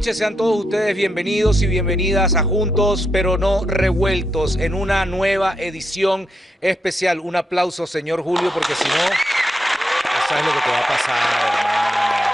noches, sean todos ustedes bienvenidos y bienvenidas a Juntos pero no revueltos en una nueva edición especial. Un aplauso, señor Julio, porque si no, no sabes lo que te va a pasar, hermano.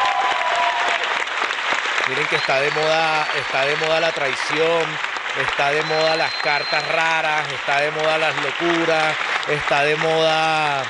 Miren que está de moda, está de moda la traición, está de moda las cartas raras, está de moda las locuras, está de moda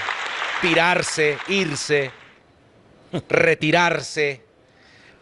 tirarse, irse, retirarse.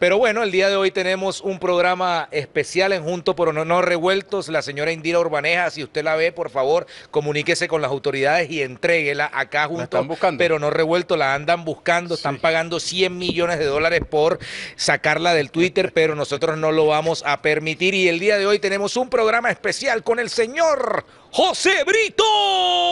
Pero bueno, el día de hoy tenemos un programa especial en Junto pero no, no Revueltos. La señora Indira Urbaneja, si usted la ve, por favor, comuníquese con las autoridades y entréguela acá junto. están buscando. Pero no revuelto, la andan buscando, están pagando 100 millones de dólares por sacarla del Twitter, pero nosotros no lo vamos a permitir. Y el día de hoy tenemos un programa especial con el señor José Brito.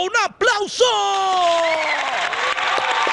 ¡Un aplauso!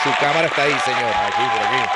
Su cámara está ahí, señor. Aquí, por aquí.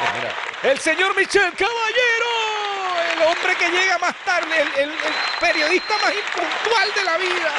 Pues mira, El señor Michel Caballero, el hombre que llega más tarde, el, el- el periodista más impuntual de la vida.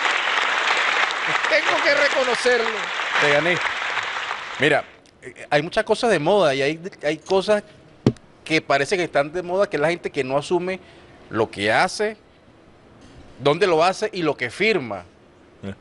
Tengo que reconocerlo. te gané. Mira, eh, hay muchas cosas de moda y hay, hay cosas que parece que están de moda, que es la gente que no asume lo que hace, dónde lo hace y lo que firma.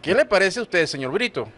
¿Qué le parece a usted, señor Brito?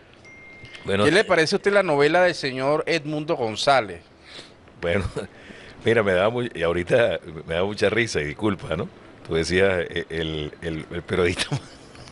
Bueno, ¿Qué le parece a usted la novela del señor Edmundo González? bueno, mira, me da muy, y ahorita me da mucha risa y disculpa, ¿no? Tú decías eh, el, el- el periodista más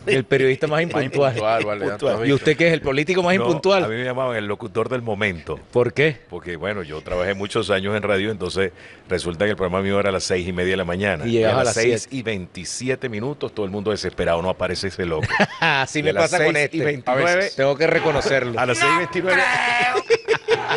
El periodista más impuntual. vale, ¿Y usted qué es el político más No, impuntual? A mí me llamaban el locutor del momento. ¿Por qué? Porque, bueno, yo trabajé muchos años en radio, entonces resulta que el programa mío era a las seis y media de la mañana. Y llegaba a a las las seis siete. y veintisiete minutos, todo el mundo desesperado, no aparece ese loco. Así Y me a las pasa con seis y este. 29, Tengo que reconocerlo. a las seis y veintinueve.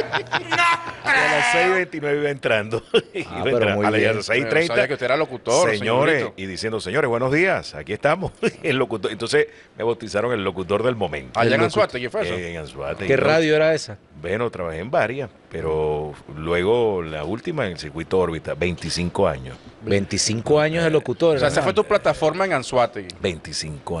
a las seis y veintinueve iba entrando. Iba Ah, pero entrando. muy a las bien. seis y Pero no treinta. sabía que usted era locutor, señor señores, y diciendo, señores, buenos días, aquí estamos. El locutor. Entonces me bautizaron el locutor del momento. Allá en Anzuategui locutor- fue eso. Eh, en Anzuategui, ¿Qué radio era esa? Bueno, trabajé en varias, pero luego la última en el circuito órbita, 25 años. 25 años de locutor. O sea, esa fue tu plataforma en Anzuategui. 25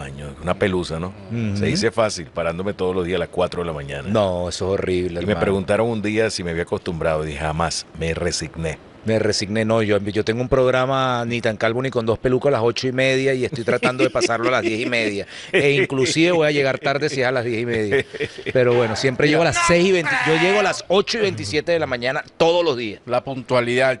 años, una pelusa, ¿no? Se dice fácil, parándome todos los días a las 4 de la mañana. No, eso es horrible. Y me preguntaron un día si me había acostumbrado y dije, jamás, me resigné. Me resigné, no, yo, yo tengo un programa ni tan calvo ni con dos pelucas a las ocho y media y estoy tratando de pasarlo a las diez y media. E inclusive voy a llegar tarde si es a las diez y media. Pero bueno, siempre llego a las seis y veinte, yo llego a las ocho y veintisiete de la mañana todos los días. La puntualidad, el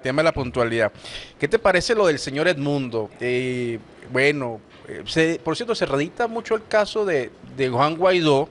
tema de la puntualidad. ¿Qué te parece lo del señor Edmundo? Eh, bueno, eh, se- por cierto, se redita mucho el caso de, de Juan Guaidó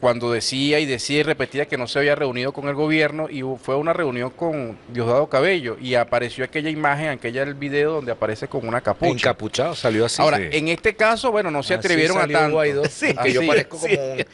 cuando decía y decía y repetía que no se había reunido con el gobierno y fue una reunión con Diosdado Cabello y apareció aquella imagen, aquella el video donde aparece con una capucha. Encapuchado, salió así. Ahora, sí. en este caso, bueno, no se Así atrevieron a tanto. Guaidó, aunque yo Así, parezco sí. como, un-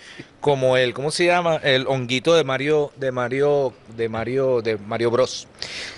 como el, ¿cómo se llama? El honguito de Mario, de Mario, de Mario, de Mario Bros.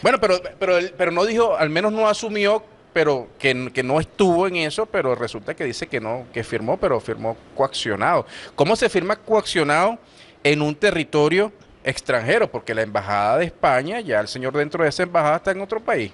Bueno, pero, pero, pero no dijo, al menos no asumió, pero que, que no estuvo en eso, pero resulta que dice que no, que firmó, pero firmó coaccionado. ¿Cómo se firma coaccionado en un territorio extranjero? Porque la embajada de España, ya el señor dentro de esa embajada está en otro país.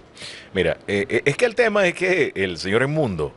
Mira, eh, eh, es que el tema es que el señor Inmundo,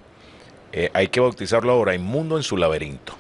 eh, hay que bautizarlo ahora, Inmundo en su laberinto.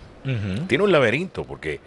Tiene un laberinto porque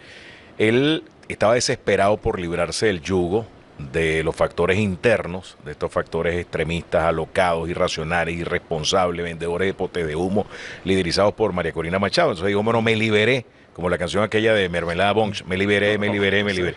él estaba desesperado por librarse del yugo de los factores internos, de estos factores extremistas, alocados, irracionales, irresponsables, vendedores de potes de humo, liderizados por María Corina Machado. Entonces digo, bueno, me liberé, como la canción aquella de Mermelada Bunch, me liberé, me liberé, me liberé.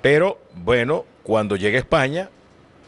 Pero bueno, cuando llega a España,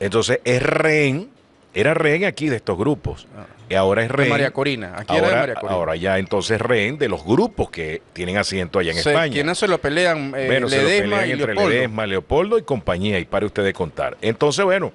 entonces es rehén, era rehén aquí de estos grupos. Y ahora es De rehén. María Corina. Aquí era de Ahora, María Corina. ahora ya entonces rehén de los grupos que tienen asiento allá en Se- España. ¿Quiénes se lo pelean? Eh, bueno, se lo pelean y entre Leopoldo. Ledesma, Leopoldo y compañía, y para usted de contar. Entonces, bueno,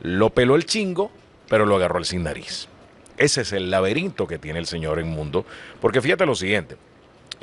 lo peló el chingo, pero lo agarró el sin nariz. Ese es el laberinto que tiene el señor en mundo. Porque fíjate lo siguiente,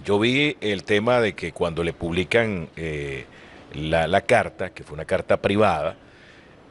yo vi el tema de que cuando le publican eh, la, la carta, que fue una carta privada,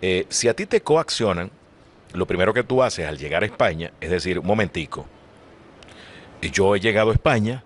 eh, si a ti te coaccionan, lo primero que tú haces al llegar a España es decir, un momentico, yo he llegado a España,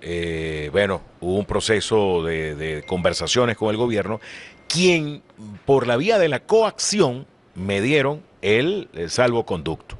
eh, bueno, hubo un proceso de, conversaciones con el gobierno, quien por la vía de la coacción me dieron el, salvoconducto.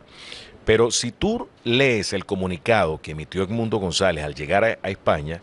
Pero si tú lees el comunicado que emitió Edmundo González al llegar a, a España,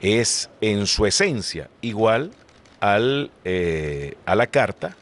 es en su esencia igual al, eh, a la carta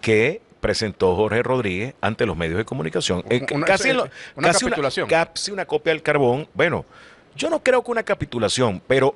que presentó Jorge Rodríguez ante los medios de comunicación. Eh, Una- casi una casi capitulación. casi una copia del carbón. Bueno, yo no creo que una capitulación, pero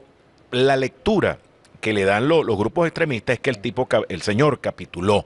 la lectura que le dan lo- los grupos extremistas es que el tipo, el señor capituló,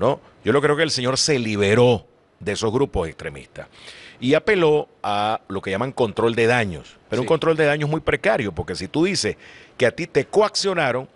¿no? Yo lo creo que el señor se liberó de esos grupos extremistas y apeló a lo que llaman control de daños, pero un control de daños muy precario, porque si tú dices que a ti te coaccionaron,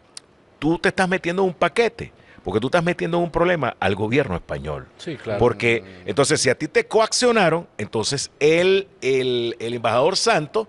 tú te estás metiendo en un paquete, porque tú estás metiendo en un problema al gobierno español. Sí, claro. Porque entonces si a ti te coaccionaron, entonces él, el, el embajador Santos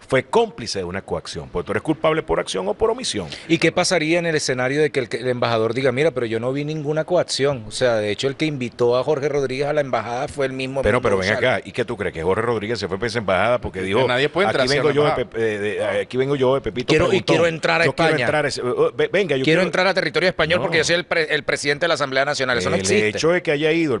fue cómplice de una coacción, porque tú eres culpable por acción o por omisión. ¿Y qué pasaría en el escenario de que el, que el embajador diga, mira, pero yo no vi ninguna coacción? O sea, de hecho, el que invitó a Jorge Rodríguez a la embajada fue el mismo. Pero, pero ven acá, ¿y qué tú crees? Que Jorge Rodríguez se fue para esa embajada porque dijo, nadie puede entrar aquí vengo, la yo de, embajada". Pe- de- de- aquí vengo yo de Pepito Quiero- y quiero entrar a Yo quiero España. entrar a ese- uh, ve- venga, yo Quiero entrar a territorio español No. porque yo soy el, pre- el presidente de la Asamblea Nacional. Eso no el existe. hecho de que haya ido el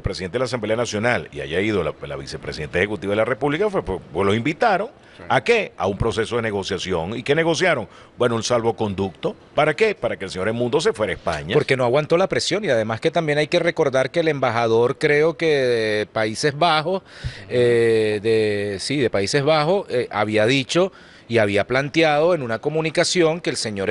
presidente de la Asamblea Nacional y haya ido la, la vicepresidenta ejecutiva de la República fue pues, pues los invitaron a qué? A un proceso de negociación. ¿Y qué negociaron? Bueno, un salvoconducto. ¿Para qué? Para que el señor Mundo se fuera a España. Porque no aguantó la presión y además que también hay que recordar que el embajador creo que de Países Bajos, eh, de, sí, de Países Bajos, eh, había dicho y había planteado en una comunicación que el señor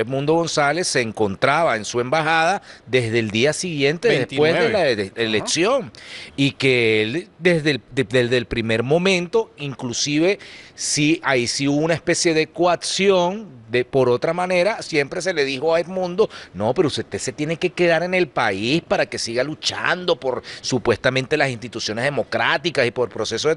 Edmundo González se encontraba en su embajada desde el día siguiente, después de la 29. de- de elección, y que él desde el, de- desde el primer momento, inclusive, sí, ahí sí hubo una especie de coacción, de, por otra manera, siempre se le dijo a Edmundo, no, pero usted se tiene que quedar en el país para que siga luchando por supuestamente las instituciones democráticas y por proceso de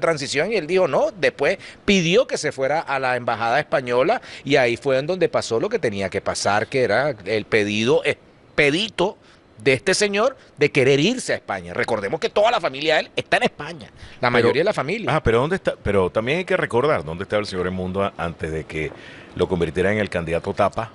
transición, y él dijo, no, después pidió que se fuera a la embajada española, y ahí fue en donde pasó lo que tenía que pasar, que era el pedido expedito de este señor de querer irse a España. Recordemos que toda la familia de él está en España, la mayoría de la familia. Ah, pero ¿dónde está? Pero también hay que recordar dónde estaba el señor Mundo a- antes de que lo convirtiera en el candidato tapa.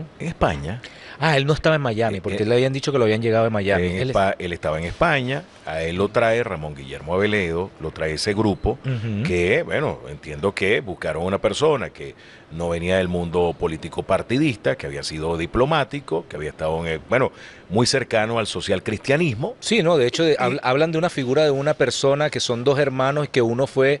En España. Ah, él no estaba en Miami, porque eh, le habían dicho que lo habían llegado de Miami. Él- él estaba en España, a él lo trae Ramón Guillermo Aveledo, lo trae ese grupo, que, bueno, entiendo que buscaron una persona que no venía del mundo político partidista, que había sido diplomático, que había estado, en el- bueno, muy cercano al social cristianismo. Sí, no, de hecho de- hablan de una figura de una persona que son dos hermanos y que uno fue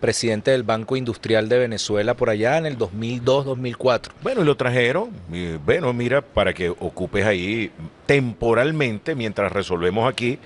presidente del Banco Industrial de Venezuela por allá en el 2002-2004. Bueno, y lo trajeron, y, bueno, mira, para que ocupes ahí temporalmente mientras resolvemos aquí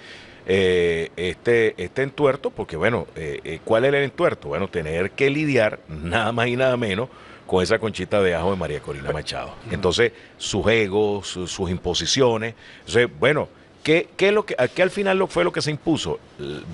eh, este, este entuerto, porque bueno, eh, eh, ¿cuál era el entuerto? Bueno, tener que lidiar nada más y nada menos con esa conchita de ajo de María Corina Machado. Entonces, sus egos, su- sus imposiciones. Entonces, bueno, ¿qué, qué es lo que, qué al final lo, fue lo que se impuso?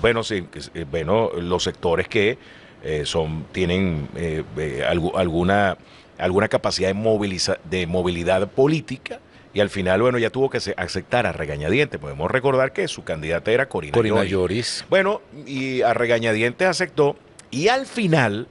Bueno, sí, eh, bueno los sectores que eh, son, tienen eh, eh, algu- alguna, alguna capacidad de, moviliza- de movilidad política. Y al final, bueno, ya tuvo que aceptar a regañadientes. Podemos recordar que su candidata era Corina, Corina Lloris. Lloris. Bueno, y a regañadientes aceptó. Y al final,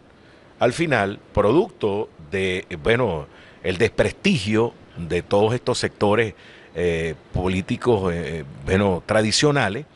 al final, producto de, eh, bueno, el desprestigio de todos estos sectores eh, políticos, eh, bueno, tradicionales,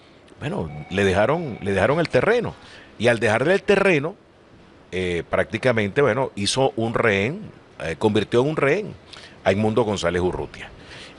bueno, le dejaron, le dejaron el terreno. Y al dejarle el terreno, eh, prácticamente, bueno, hizo un rehén, eh, convirtió en un rehén a Inmundo González Urrutia.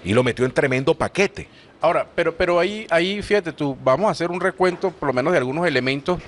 Y lo metió en tremendo paquete. Ahora, pero, pero ahí, ahí, fíjate tú, vamos a hacer un recuento por lo menos de algunos elementos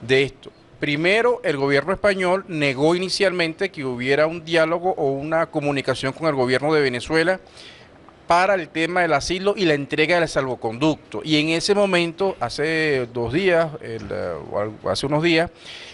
de esto. Primero, el gobierno español negó inicialmente que hubiera un diálogo o una comunicación con el gobierno de Venezuela para el tema del asilo y la entrega del salvoconducto. Y en ese momento, hace dos días, el, eh, hace unos días,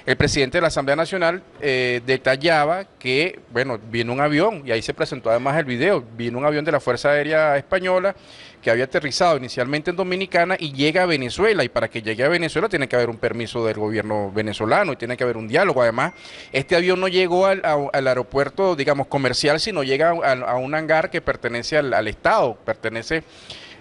el presidente de la Asamblea Nacional eh, detallaba que, bueno, vino un avión, y ahí se presentó además el video, vino un avión de la Fuerza Aérea Española que había aterrizado inicialmente en Dominicana y llega a Venezuela, y para que llegue a Venezuela tiene que haber un permiso del gobierno venezolano y tiene que haber un diálogo. Además, este avión no llegó al, aeropuerto, digamos, comercial, sino llega a, un hangar que pertenece al Estado, pertenece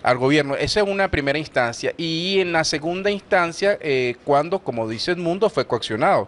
al gobierno. Esa es una primera instancia. Y en la segunda instancia, eh, cuando, como dice el mundo, fue coaccionado.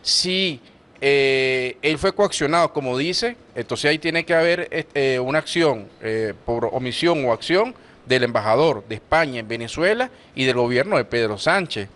Si eh, él fue coaccionado, como dice, entonces ahí tiene que haber este, una acción eh, por omisión o acción del embajador de España en Venezuela y del gobierno de Pedro Sánchez.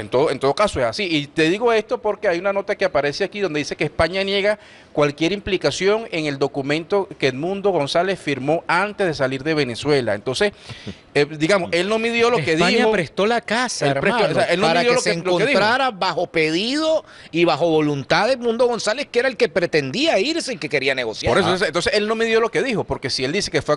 En todo, en todo caso es así. Y te digo esto porque hay una nota que aparece aquí donde dice que España niega cualquier implicación en el documento que Edmundo González firmó antes de salir de Venezuela. Entonces, eh, digamos, él no midió lo que España dijo. prestó la casa, Él prestó- hermano, o sea, él no para midió que lo se que- lo que dijo. encontrara bajo pedido y bajo voluntad de Edmundo González, que era el que pretendía irse y que quería negociar. Por eso, entonces, entonces, él no midió lo que dijo, porque si él dice que fue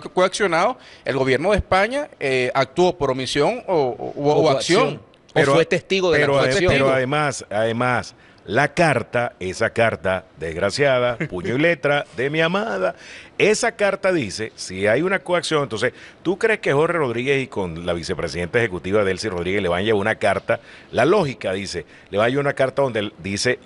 coaccionado, el gobierno de España eh, actuó por omisión o, o- o O acción. O fue testigo de pero, la ade- coacción. pero además, además, la carta, esa carta desgraciada, puño y letra de mi amada, esa carta dice, si hay una coacción, entonces, ¿tú crees que Jorge Rodríguez y con la vicepresidenta ejecutiva Delcy Rodríguez le van a llevar una carta? La lógica dice, le va a llevar una carta donde él dice,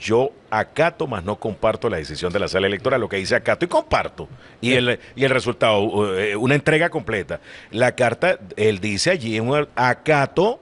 yo acato, más no comparto la decisión de la sala electoral, lo que dice acato y comparto. Y el, y el resultado, eh, una entrega completa. La carta, él dice allí, acato,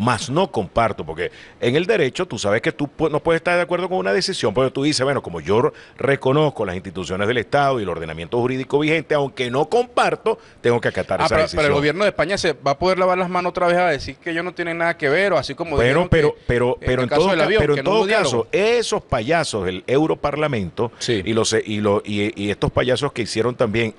más no comparto, porque en el derecho tú sabes que tú no puedes estar de acuerdo con una decisión, pero tú dices, bueno, como yo reconozco las instituciones del Estado y el ordenamiento jurídico vigente, aunque no comparto, tengo que acatar Ah, esa pero, decisión. pero el gobierno de España se va a poder lavar las manos otra vez a decir que ellos no tienen nada que ver, o así como pero, que- pero, en pero el en todo, avión, pero en no todo caso, esos payasos del Europarlamento Sí. y, los, y, los, y, y estos payasos que hicieron también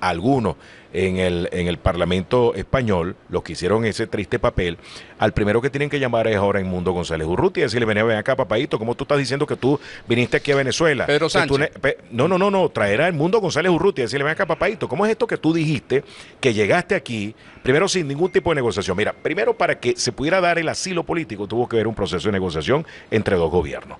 algunos en el, en el Parlamento español, los que hicieron ese triste papel, al primero que tienen que llamar es ahora Mundo González Urruti y decirle, ven, ven acá, papadito, ¿cómo tú estás diciendo que tú viniste aquí a Venezuela? Pedro tú Sánchez. no, no, no, no, traer al Mundo González Urruti y decirle, ven acá, papadito, ¿cómo es esto que tú dijiste que llegaste aquí, primero sin ningún tipo de negociación? Mira, primero para que se pudiera dar el asilo político tuvo que haber un proceso de negociación entre dos gobiernos.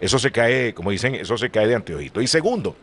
Eso se cae, como dicen, eso se cae de anteojito. Y segundo,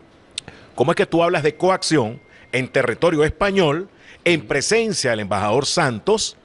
¿cómo es que tú hablas de coacción en territorio español en presencia del embajador Santos?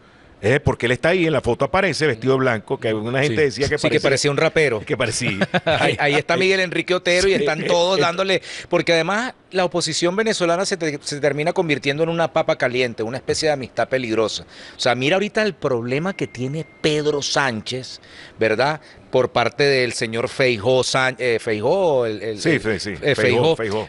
Eh, porque él está ahí, en la foto aparece vestido de blanco, que una gente Sí. decía que Sí, que parecía un rapero. que parecía. Ahí, ahí está Miguel Enrique Otero y están todos dándole, porque además la oposición venezolana se, te- se termina convirtiendo en una papa caliente, una especie de amistad peligrosa. O sea, mira ahorita el problema que tiene Pedro Sánchez, ¿verdad? Por parte del señor Feijó, San- eh, Feijó, el, el- Sí, sí, sí. eh, Feijó, Feijó, Feijó.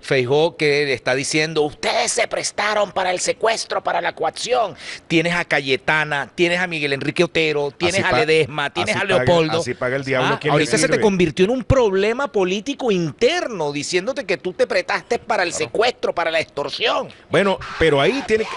Feijó que está diciendo, ustedes se prestaron para el secuestro, para la coacción. Tienes a Cayetana, tienes a Miguel Enrique Otero, tienes Así a Ledesma, tienes a paga- Leopoldo. así paga el diablo Ah, ahorita se te convirtió en un problema político interno, diciéndote que tú te prestaste para el secuestro, para la extorsión. Bueno, pero ahí tiene que...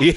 Y-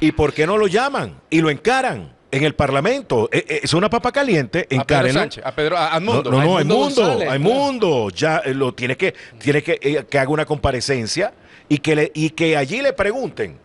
¿Y por qué no lo llaman y lo encaran en el Parlamento? Eh, eh, Es una papa caliente, a Pedro. Sánchez, a Pedro, a, a No, no, no, a mundo, claro. mundo. Ya eh, lo tiene que, tiene que, eh, que haga una comparecencia y que le, y que allí le pregunten.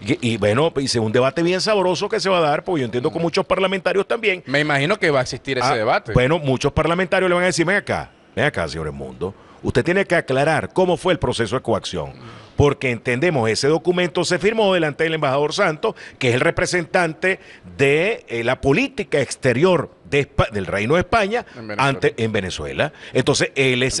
Y, y bueno, y sea un debate bien sabroso que se va a dar, porque yo entiendo que muchos parlamentarios también. Me imagino que va a existir ese Ah, debate. Bueno, muchos parlamentarios le van a decir, ven acá, ven acá, señor Mundo. Usted tiene que aclarar cómo fue el proceso de coacción. Porque entendemos, ese documento se firmó delante del embajador Santos, que es el representante de eh, la política exterior de del Reino de España En Venezuela. ante, en Venezuela. Entonces, él es,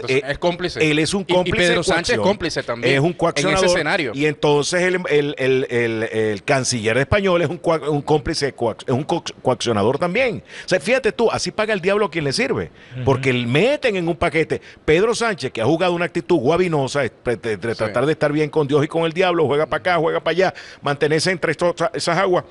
Entonces, eh, es cómplice. Él es un Y- y cómplice. Pedro de Sánchez es cómplice también Es un en ese coaccionador. escenario. Y entonces el, el- el- el- el canciller de español es un, cómplice, es un co- coaccionador también. O sea, fíjate tú, así paga el diablo a quien le sirve. Porque le meten en un paquete. Pedro Sánchez, que ha jugado una actitud guabinosa, de, de- de Sí. tratar de estar bien con Dios y con el diablo, juega para acá, juega para allá, mantenerse entre estos- esas aguas.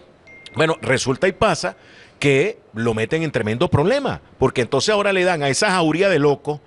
Bueno, resulta y pasa que lo meten en tremendo problema, porque entonces ahora le dan a esa jauría de locos,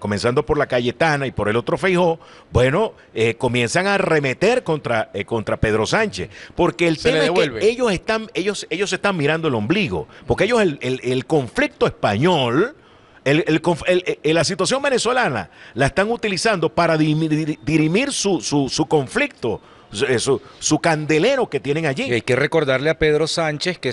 comenzando por la Cayetana y por el otro Feijó, bueno, eh, comienzan a arremeter contra, eh, contra Pedro Sánchez, porque el Se tema es que ellos están, ellos, ellos están mirando el ombligo, porque ellos el, el- el conflicto español, el- el conf- el- el- la situación venezolana la están utilizando para dirimir su, su, su conflicto, su, eh, su- su candelero que tienen allí. Y hay que recordarle a Pedro Sánchez que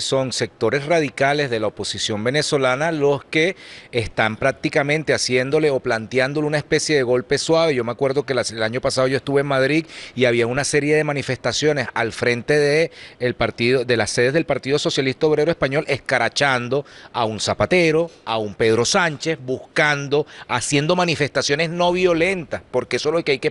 son sectores radicales de la oposición venezolana los que están prácticamente haciéndole o planteándole una especie de golpe suave. Yo me acuerdo que el año pasado yo estuve en Madrid y había una serie de manifestaciones al frente de el partido, de las sedes del Partido Socialista Obrero Español, escarachando a un Zapatero, a un Pedro Sánchez, buscando, haciendo manifestaciones no violentas, porque eso es lo que hay que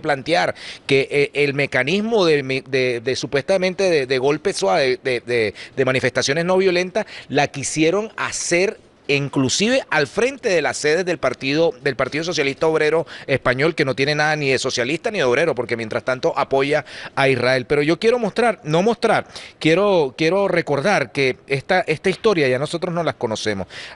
plantear, que eh, el mecanismo de, de- de supuestamente de, de golpe suave, de, de- de manifestaciones no violentas, la quisieron hacer inclusive al frente de las sedes del partido, del Partido Socialista Obrero Español, que no tiene nada ni de socialista ni de obrero, porque mientras tanto apoya a Israel. Pero yo quiero mostrar, no mostrar, quiero, quiero recordar que esta, esta historia ya nosotros no las conocemos.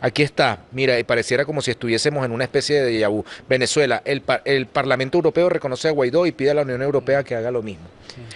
Aquí está, mira, y pareciera como si estuviésemos en una especie de déjà Venezuela, el, el Parlamento Europeo reconoce a Guaidó y pide a la Unión Europea que haga lo mismo.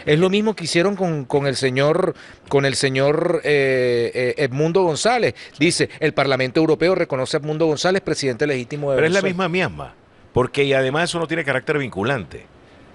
Es lo mismo que hicieron con, con el señor, con el señor eh, eh, Edmundo González. Dice, el Parlamento Europeo reconoce a Edmundo González presidente legítimo de Pero es la misma misma, porque y además eso no tiene carácter vinculante.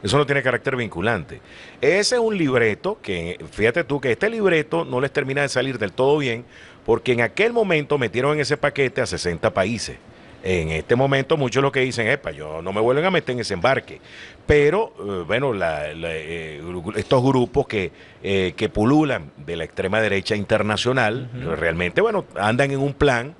Eso no tiene carácter vinculante. Ese es un libreto que, fíjate tú, que este libreto no les termina de salir del todo bien, porque en aquel momento metieron en ese paquete a 60 países. En este momento muchos lo que dicen, es, yo no me vuelven a meter en ese embarque. Pero, eh, bueno, eh, estos grupos que, eh, que pululan de la extrema derecha internacional, realmente, bueno, andan en un plan.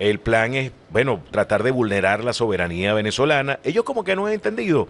El plan es, bueno, tratar de vulnerar la soberanía venezolana. Ellos como que no han entendido,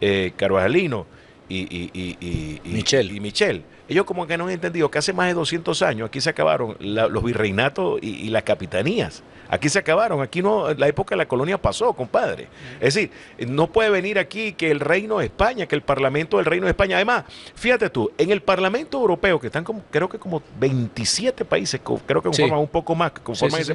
eh, Carvajalino y, y, y, y, Michel. y Michel ellos como que no han entendido que hace más de 200 años aquí se acabaron los virreinatos y, las capitanías. Aquí se acabaron, aquí no, la época de la colonia pasó, compadre. Es decir, no puede venir aquí que el reino de España, que el parlamento del reino de España. Además, fíjate tú, en el parlamento europeo, que están como, creo que como 27 países, creo que conforman un poco más, conforman ese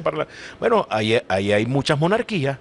parlamento. Bueno, ahí, ahí hay muchas monarquías.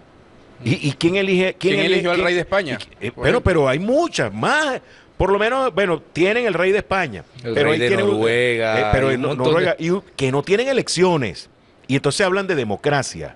¿Y, quién elige? ¿Quién, eligió al rey de España? Eh, pero, pero hay muchas más. Por lo menos, bueno, tienen el rey de España. El pero rey de Noruega. Eh, pero Noruega, y que no tienen elecciones. Y entonces hablan de democracia.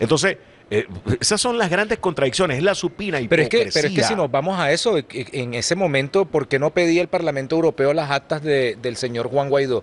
Entonces, eh, esas son las grandes contradicciones, es la supina y Pero es, que, pero es que si nos vamos a eso, en ese momento, ¿por qué no pedía el Parlamento Europeo las actas del señor Juan Guaidó?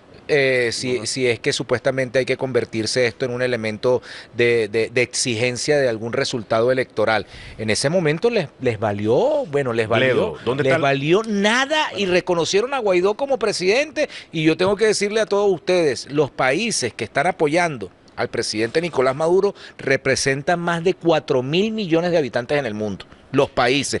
Eh, si, si, es que supuestamente hay que convertirse esto en un elemento de, de, exigencia de algún resultado electoral. En ese momento les, les valió, bueno, les valió, les valió nada y reconocieron a Guaidó como presidente. Y yo tengo que decirle a todos ustedes, los países que están apoyando al presidente Nicolás Maduro representan más de 4 mil millones de habitantes en el mundo los países.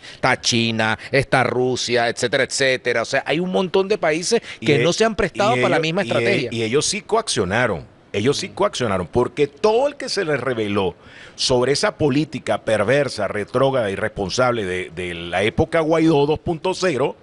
Está China, está Rusia, etcétera, etcétera. O sea, hay un montón de países que no se han prestado para la misma estrategia. Y, ellos sí coaccionaron. Ellos sí coaccionaron, porque todo el que se les reveló sobre esa política perversa, retrógrada, irresponsable de, de la época Guaidó 2.0,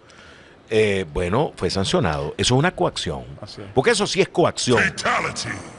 eh, bueno, fue sancionado. Eso es una coacción. Porque eso sí es coacción.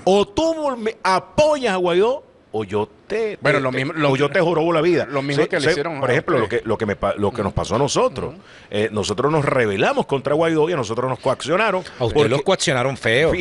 O tú apoyas a Guaidó o yo te, bueno lo mismo lo, yo te jorobo la vida. lo mismo que le hicieron por ejemplo lo que lo que me, lo que nos pasó a nosotros. Eh, nosotros nos rebelamos contra Guaidó y a nosotros nos coaccionaron a ustedes los coaccionaron feo.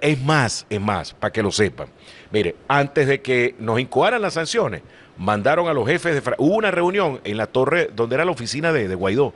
Es más es más para que lo sepan. Mire antes de que nos incoaran las sanciones mandaron a los jefes de hubo una reunión en la torre donde era la oficina de, Guaidó.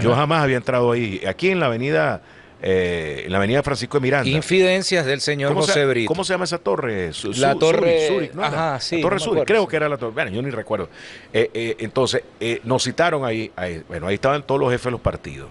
Yo jamás había entrado ahí aquí en la avenida eh, en la avenida Francisco de Miranda. Infidencias del señor José Brito. ¿Cómo se llama esa torre? la torre Ajá, sí, torre Sur, creo que era la torre. Bueno, yo ni recuerdo. Eh, eh, entonces, nos citaron ahí, bueno, ahí estaban todos los jefes de los partidos.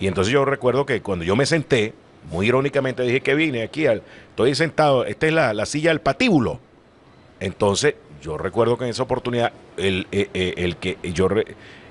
Y entonces yo recuerdo que cuando yo me senté, muy irónicamente dije que vine aquí, al, estoy sentado, esta es la, silla del patíbulo. Entonces, yo recuerdo que en esa oportunidad, el, el que yo,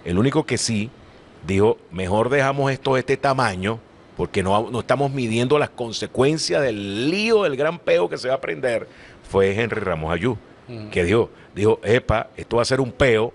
el único que sí dijo, mejor dejamos esto de este tamaño porque no, no, estamos midiendo las consecuencias del lío, del gran peo que se va a prender, fue Henry Ramos Ayú, que dijo, dijo, epa, esto va a ser un peo,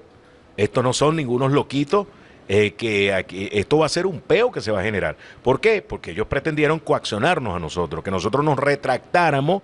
estos no son ningunos loquitos, eh, que aquí, esto va a ser un peo que se va a generar. ¿Por qué? Porque ellos pretendieron coaccionarnos a nosotros, que nosotros nos retractáramos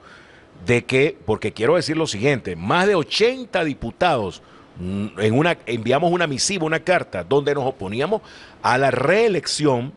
de que, porque quiero decir lo siguiente, más de 80 diputados mm, en una, enviamos una misiva, una carta, donde nos oponíamos a la reelección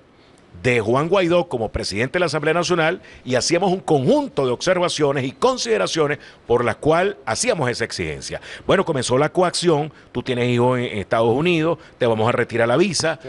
de Juan Guaidó como presidente de la Asamblea Nacional y hacíamos un conjunto de observaciones y consideraciones por las cuales hacíamos esa exigencia. Bueno, comenzó la coacción, tú tienes hijos en, Estados Unidos, te vamos a retirar la visa.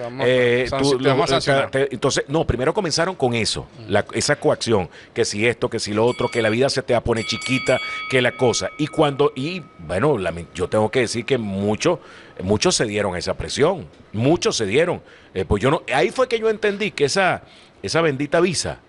entonces, no, primero comenzaron con eso, esa coacción, que si esto, que si lo otro, que la vida se te va a poner chiquita, que la cosa. Y cuando, y bueno, yo tengo que decir que muchos muchos se dieron esa presión, muchos se dieron. Eh, pues yo no, ahí fue que yo entendí que esa, esa bendita visa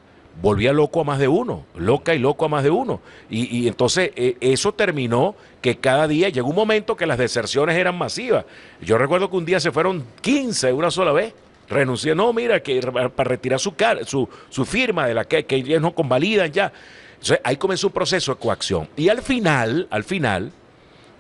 volvía loco a más de uno, loca y loco a más de uno. Y, entonces eh, eso terminó que cada día llegó un momento que las deserciones eran masivas. Yo recuerdo que un día se fueron 15 una sola vez. Renuncié, no, mira, que para retirar su, su, su firma de la que, que ellos no convalidan ya. Entonces ahí comenzó un proceso de coacción. Y al final, al final,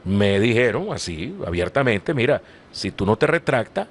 me dijeron así, abiertamente, mira, si tú no te retractas,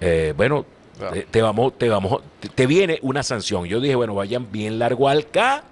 eh, bueno, Claro. te, te vamos, te vamos, te, te viene una sanción. Yo dije, bueno, vayan bien largo al K.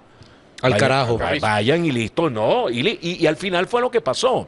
Al vayan- carajo. va- Vayan y listo, no. Y, y- y al final fue lo que pasó.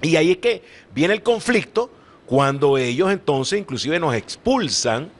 Y ahí es que viene el conflicto cuando ellos entonces inclusive nos expulsan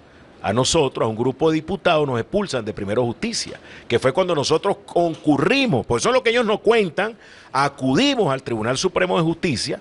a nosotros, a un grupo de diputados, nos expulsan de Primero Justicia, que fue cuando nosotros concurrimos, por eso es lo que ellos nos cuentan, acudimos al Tribunal Supremo de Justicia,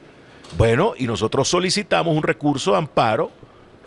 bueno, y nosotros solicitamos un recurso de amparo,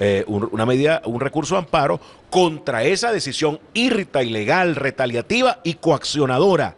eh, un- una medida, un recurso de amparo contra esa decisión irrita, ilegal, retaliativa y coaccionadora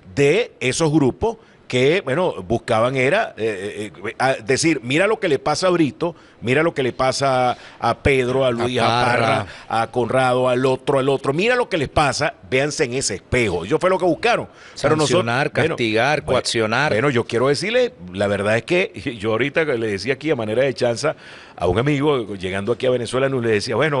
de esos grupos que, bueno, buscaban era eh, eh, a decir, mira lo que le pasa a Brito, mira lo que le pasa a Pedro, a Luis, a Parra. A Conrado, al otro, al otro, mira lo que les pasa, véanse en ese espejo. Eso fue lo que buscaron. Sancionar, castigar, bueno, coaccionar. Bueno, yo quiero decirle, la verdad es que yo ahorita le decía aquí a manera de chanza a un amigo, llegando aquí a Venezuela, nos le decía, bueno,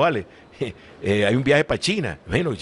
vale, eh, hay un viaje para China. Bueno,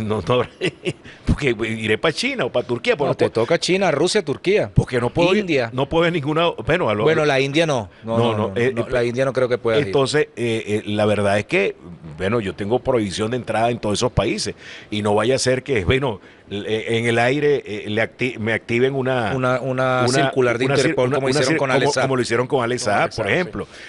no, no, porque iré para China o para Turquía. pues No, no te puedo- toca China, Rusia, Turquía. porque no puedo ir- India. no puedo ninguna, bueno, a lo- Bueno, la India no. No, No, eh, eh, la India no creo que pueda ir. entonces, eh, eh, la verdad es que, bueno, yo tengo prohibición de entrada en todos esos países y no vaya a ser que, bueno, en el aire le acti- me activen una, Una- una circular de una Interpol como hicieron con como, como lo hicieron con Alex por sí. ejemplo.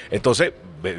Entonces,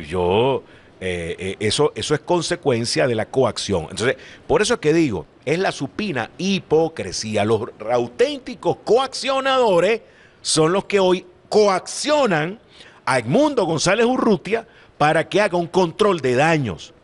yo, eh, eh, eso, eso es consecuencia de la coacción. Entonces, por eso es que digo, es la supina hipocresía. Los auténticos coaccionadores son los que hoy coaccionan a Edmundo González Urrutia para que haga un control de daños.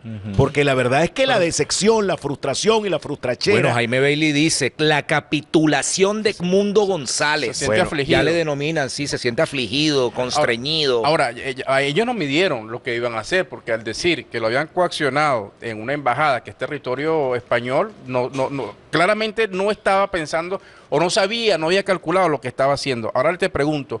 Porque la verdad es que la decepción, la frustración y la frustrachera. Bueno, Jaime Bailey dice, la capitulación de Mundo González. Se siente Bueno, afligido. Ya le denominan, sí, se siente afligido, constreñido. Ahora, ell- a ellos no midieron lo que iban a hacer, porque al decir que lo habían coaccionado en una embajada que es territorio español, no, no, no, claramente no estaba pensando o no sabía, no había calculado lo que estaba haciendo. Ahora te pregunto,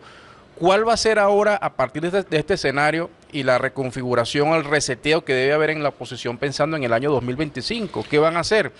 ¿cuál va a ser ahora, a partir de este, de este escenario y la reconfiguración, el reseteo que debe haber en la oposición pensando en el año 2025? ¿Qué van a hacer?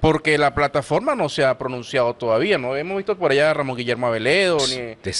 Porque la plataforma no se ha pronunciado todavía. No hemos visto por allá a Ramón Guillermo Aveledo, ni,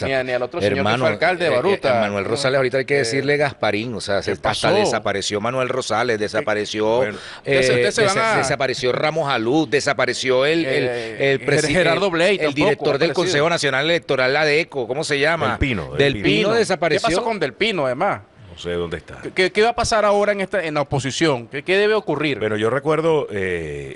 ni, a- ni al otro señor que Hermano, fue alcalde de eh, eh, Baruta. Manuel Rosales, ahorita hay que Eh, decirle Gasparín, o sea, se, ¿qué hasta pasó? desapareció Manuel Rosales, desapareció, Bueno, eh, ustedes se- ustedes se van desa- a- desapareció Ramos Alud, desapareció el, el, Eh, el presi- Gerardo el- Blake el, tampoco, director del. Consejo Nacional Electoral, la DECO, ¿cómo se llama? Del Pino, del Del Pino. Pino, desapareció. ¿Qué pasó con Del Pino, además? No sé dónde está. ¿Qué- ¿Qué, qué va a pasar ahora en esta en la oposición? ¿Qué, qué debe ocurrir? Pero yo recuerdo, eh,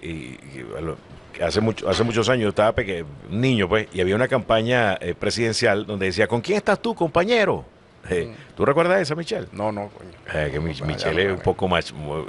y- y, bueno, que hace, mucho, hace muchos años yo estaba pequeño, niño, pues, y había una campaña eh, presidencial donde decía, ¿con quién estás tú, compañero? Eh, ¿Tú recuerdas esa, Michelle? no, no, coño. Eh, que Ya, Michelle es un poco más... mu-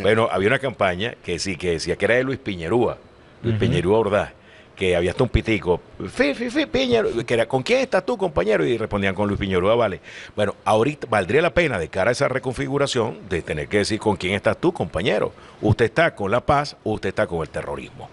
Bueno, había una campaña que sí, que decía que era de Luis Piñerúa, Luis Piñerúa Ordaz, que había hasta un pitico, fi, fi, fi, Piñerúa, que era, ¿con quién estás tú, compañero? Y respondían con Luis Piñerúa, vale. Bueno, ahorita valdría la pena, de cara a esa reconfiguración, de tener que decir con quién estás tú, compañero. ¿Usted está con la paz usted está con el terrorismo?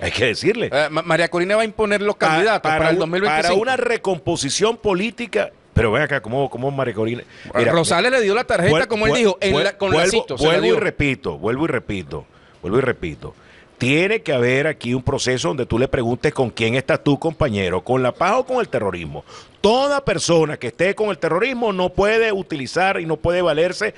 Hay que decirle. Eh, Ma- María Corina va a imponer los Pa- candidatos para, el un- 2025. para una recomposición política. Pero ven acá, ¿cómo, cómo María Corina? Mira, Rosales le dio la tarjeta, Vuel- como él vuel- dijo, en vuel- la- con vuelvo, la vuelvo y repito, vuelvo y repito, vuelvo y repito. Tiene que haber aquí un proceso donde tú le preguntes con quién estás tú, compañero, con la paz o con el terrorismo. Toda persona que esté con el terrorismo no puede utilizar y no puede valerse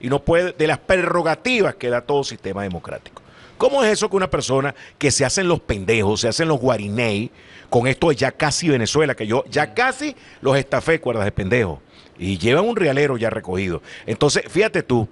y no puede de las prerrogativas que da todo sistema democrático. ¿Cómo es eso que una persona que se hacen los pendejos, se hacen los guarinei, con esto de ya casi Venezuela, que yo ya casi los estafé, cuerdas de pendejo, y llevan un realero ya recogido? Entonces, fíjate tú,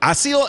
ha sido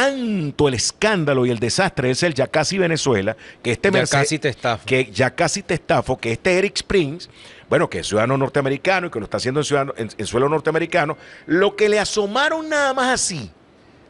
tanto el escándalo y el desastre es el ya casi Venezuela, que este Ya casi te estafo. que ya casi te estafo, que este Eric Springs, bueno, que es ciudadano norteamericano y que lo está haciendo en, ciudadano- en- en suelo norteamericano, lo que le asomaron nada más así,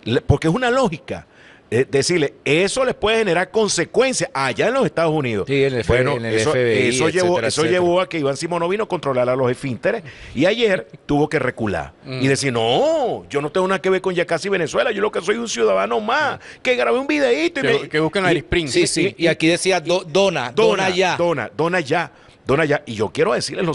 le- porque es una lógica. Eh, decirle, eso les puede generar consecuencias allá en los Estados Unidos. Sí, en el bueno, en el eso, FBI, eso llevó, eso etcétera. llevó a que Iván Simonovino controlara los esfínteres y ayer tuvo que recular y decir, no, yo no tengo nada que ver con ya casi Venezuela, yo lo que soy un ciudadano más, que grabé un videíto y Que, me- que busquen a Prince. Sí, sí, y aquí decía do- dona, dona, ya. Dona, dona ya, dona ya. Y yo quiero decirles lo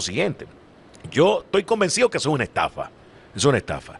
siguiente. Yo estoy convencido que eso es una estafa. Es una estafa.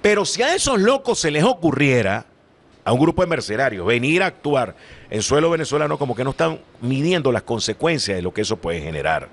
Pero si a esos locos se les ocurriera a un grupo de mercenarios venir a actuar en suelo venezolano como que no están midiendo las consecuencias de lo que eso puede generar.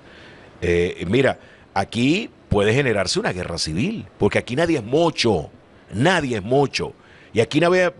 Eh, mira, aquí puede generarse una guerra civil, porque aquí nadie es mocho, nadie es mocho. Y aquí nadie,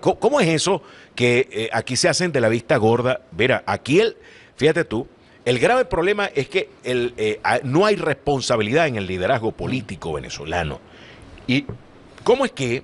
¿cómo es eso que eh, aquí se hacen de la vista gorda? Mira, aquí el, fíjate tú, el grave problema es que el, eh, no hay responsabilidad en el liderazgo político venezolano. ¿Y cómo es que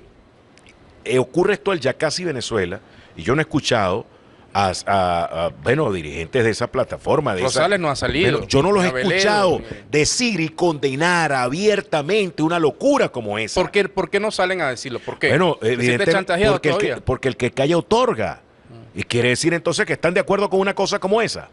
eh, ocurre esto al ya casi Venezuela? Y yo no he escuchado a, bueno, dirigentes de esa plataforma. De Rosales no ha salido. yo no los he escuchado decir y condenar abiertamente una locura como esa. ¿Por qué, ¿Por qué no salen a decirlo? ¿Por qué? Bueno, evidentemente, porque, el que, porque el que calla otorga. Y quiere decir entonces que están de acuerdo con una cosa como esa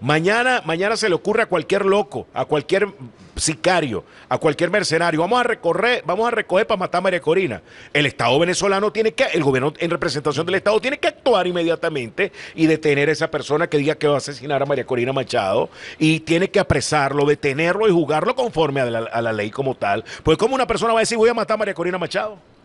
mañana, mañana se le ocurre a cualquier loco, a cualquier sicario, a cualquier mercenario, vamos a recorrer, vamos a recoger para matar a María Corina. El Estado venezolano tiene que, el gobierno en representación del Estado tiene que actuar inmediatamente y detener a esa persona que diga que va a asesinar a María Corina Machado y tiene que apresarlo, detenerlo y juzgarlo conforme a la, a la ley como tal. Pues como una persona va a decir voy a matar a María Corina Machado?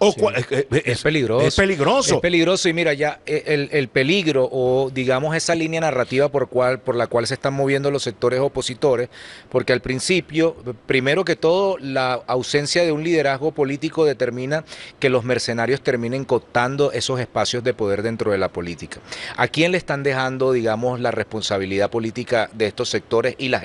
Es, peligroso. Es peligroso. Es peligroso y mira, ya eh, el, peligro o digamos esa línea narrativa por, cual, por la cual se están moviendo los sectores opositores, porque al principio, primero que todo, la ausencia de un liderazgo político determina que los mercenarios terminen cooptando esos espacios de poder dentro de la política. ¿A quién le están dejando, digamos, la responsabilidad política de estos sectores y las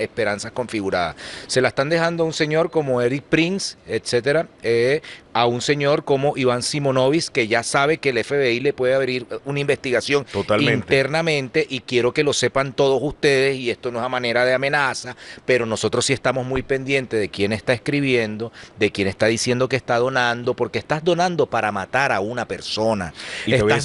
esperanzas configuradas? Se la están dejando a un señor como Eric Prince, etcétera, eh, a un señor como Iván Simonovic, que ya sabe que el FBI le puede abrir una investigación internamente y quiero que lo sepan todos ustedes, y esto no es a manera de amenaza, pero nosotros sí estamos muy pendientes de quién está escribiendo, de quién está diciendo que está donando, porque estás donando para matar a una persona. Y estás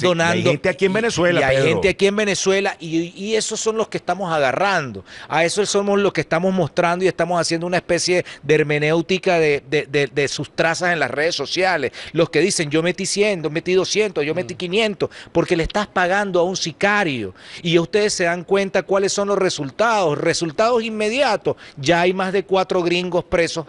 donando. hay gente aquí en Venezuela. Y hay gente aquí en Venezuela, y, esos son los que estamos agarrando. A eso somos los que estamos mostrando y estamos haciendo una especie de hermenéutica de, de sus trazas en las redes sociales, los que dicen yo metí 100, yo metí 200, yo metí 500, mm. porque le estás pagando a un sicario. Y ustedes se dan cuenta cuáles son los resultados. Resultados inmediatos. Ya hay más de cuatro gringos presos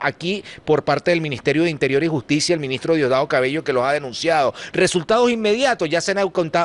aquí por parte del Ministerio de Interior y Justicia, el ministro Diosdado Cabello que los ha denunciado. Resultados inmediatos, ya se han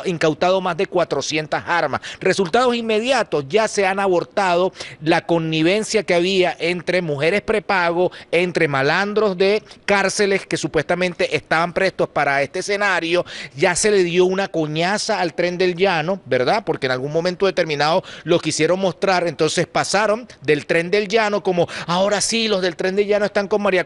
incautado más de 400 armas. Resultados inmediatos, ya se han abortado la connivencia que había entre mujeres prepago, entre malandros de cárceles que supuestamente estaban prestos para este escenario, ya se le dio una coñaza al tren del llano, ¿verdad? Porque en algún momento determinado lo quisieron mostrar, entonces pasaron del tren del llano como, ahora sí, los del tren del llano están con María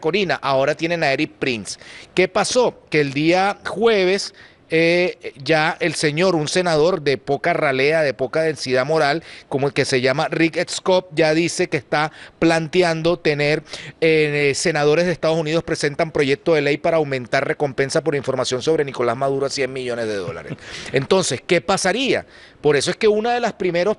Corina, ahora tienen a Eric Prince. ¿Qué pasó? Que el día jueves eh, ya el señor, un senador de poca ralea, de poca densidad moral, como el que se llama Rick Scott, ya dice que está planteando tener eh, senadores de Estados Unidos presentan proyecto de ley para aumentar recompensa por información sobre Nicolás Maduro a 100 millones de dólares. Entonces, ¿qué pasaría? Por eso es que uno de los primeros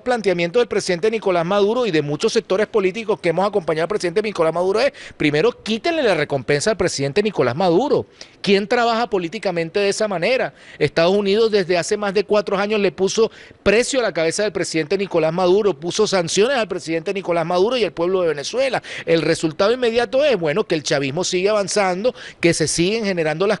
planteamientos del presidente Nicolás Maduro y de muchos sectores políticos que hemos acompañado al presidente Nicolás Maduro es, primero, quítenle la recompensa al presidente Nicolás Maduro. ¿Quién trabaja políticamente de esa manera? Estados Unidos desde hace más de cuatro años le puso precio a la cabeza del presidente Nicolás Maduro, puso sanciones al presidente Nicolás Maduro y al pueblo de Venezuela. El resultado inmediato es, bueno, que el chavismo sigue avanzando, que se siguen generando las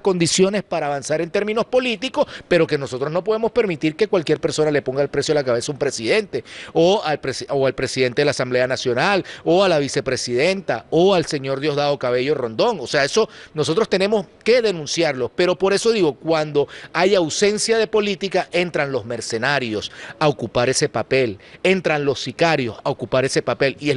condiciones para avanzar en términos políticos, pero que nosotros no podemos permitir que cualquier persona le ponga al precio de la cabeza un presidente, o al, o al presidente de la Asamblea Nacional, o a la vicepresidenta, o al señor Diosdado Cabello Rondón. O sea, eso nosotros tenemos que denunciarlo. Pero por eso digo, cuando hay ausencia de política, entran los mercenarios a ocupar ese papel, entran los sicarios a ocupar ese papel, y es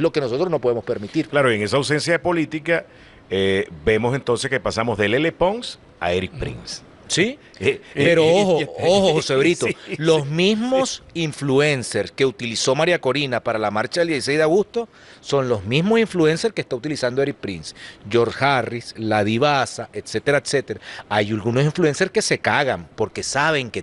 lo que nosotros no podemos permitir. Claro, en esa ausencia de política, eh, vemos entonces que pasamos de Lele Pons a Eric Prince. Sí, eh, pero ojo, ojo, José Brito, los mismos influencers que utilizó María Corina para la marcha del 16 de agosto son los mismos influencers que está utilizando Eric Prince, George Harris, La Divasa, etcétera, etcétera. Hay algunos influencers que se cagan porque saben que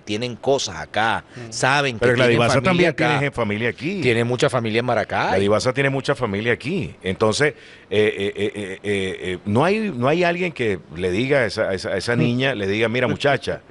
tienen cosas acá, mm. saben que Pero la Divasa también tiene familia aquí. Tiene mucha familia en Maracay. La Divasa tiene mucha familia aquí. Entonces, eh, eh, no, hay, no hay alguien que le diga a esa, esa, esa niña, le diga, mira muchacha,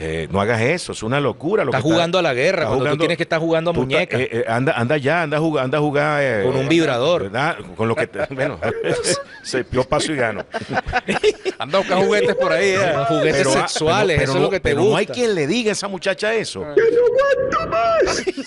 Eh, no hagas eso, es una locura. Lo Estás que está- jugando a la guerra, cuando tú tienes que estar jugando a tú estás- muñeca. eh, eh, anda, anda ya, anda a jugar, anda a jugar eh, Con un vibrador. ¿verdad? Con lo que te- bueno, se, yo paso y gano. Anda a buscar juguetes por ahí. eh. Juguetes Pero, ah, sexuales, pero- eso es lo que te pero gusta. no hay quien le diga a esa muchacha eso.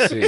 Sí,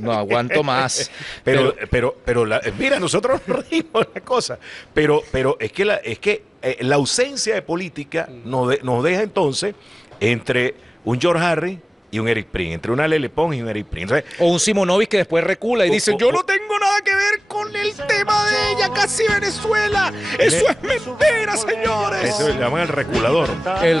no aguanto más. Pero, pero, pero, la- mira, nosotros nos reímos la cosa. Pero, pero es que la, es que eh, la ausencia de política nos, de- nos deja entonces entre un George Harry y un Eric Pring, entre una Lele Pons y un Eric Pring. Entonces, O un Simonovic que después recula y O- dice, o- yo o- no tengo nada que ver con el tema de ella, casi Venezuela. Eso es mentira, señores. eso le llaman el reculador. El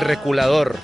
reculador.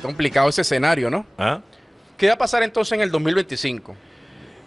Complicado ese escenario, ¿no? ¿Ah? ¿Qué va a pasar entonces en el 2025?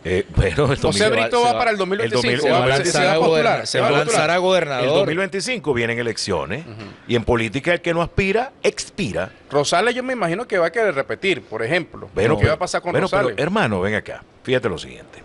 Eh, bueno, el José 2000 Brito va va- para el 2025. el Se va a lanzar va a, se va a lanzar a el gobernador. 2025 vienen elecciones y en política el que no aspira, expira. Rosales yo me imagino que va a querer repetir, por ejemplo. Bueno, ¿Qué pero- va a pasar con bueno, pero, Rosales? hermano, ven acá. Fíjate lo siguiente.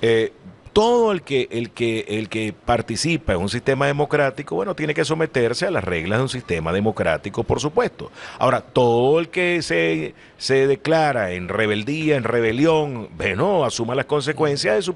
Eh, todo el que, el, que, el que participa en un sistema democrático, bueno, tiene que someterse a las reglas de un sistema democrático, por supuesto. Ahora, todo el que se, se declara en rebeldía, en rebelión, bueno, asuma las consecuencias de su...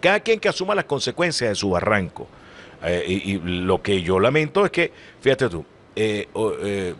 Cada quien que asuma las consecuencias de su barranco. Eh, y, lo que yo lamento es que, fíjate tú, eh, eh,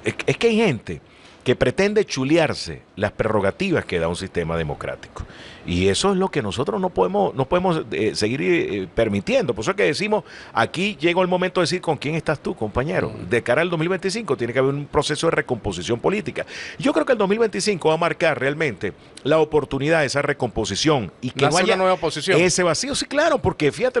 es que hay gente que pretende chulearse las prerrogativas que da un sistema democrático. Y eso es lo que nosotros no podemos, no podemos eh, seguir eh, permitiendo. Por eso es que decimos, aquí llegó el momento de decir con quién estás tú, compañero. De cara al 2025 tiene que haber un proceso de recomposición política. Yo creo que el 2025 va a marcar realmente la oportunidad de esa recomposición y que Nace no haya una nueva oposición. ese vacío. Sí, claro, porque fíjate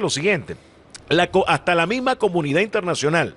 lo siguiente, la hasta la misma comunidad internacional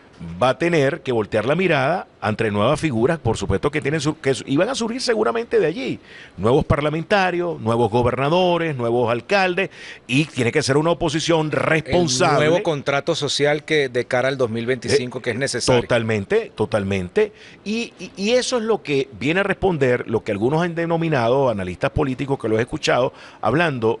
va a tener que voltear la mirada ante nuevas figuras, por supuesto que tienen que y van a surgir seguramente de allí nuevos parlamentarios, nuevos gobernadores, nuevos alcaldes y tiene que ser una oposición El responsable. nuevo contrato social que de cara al 2025 que es necesario. Totalmente, totalmente. Y, y- y eso es lo que viene a responder lo que algunos han denominado, analistas políticos que lo he escuchado, hablando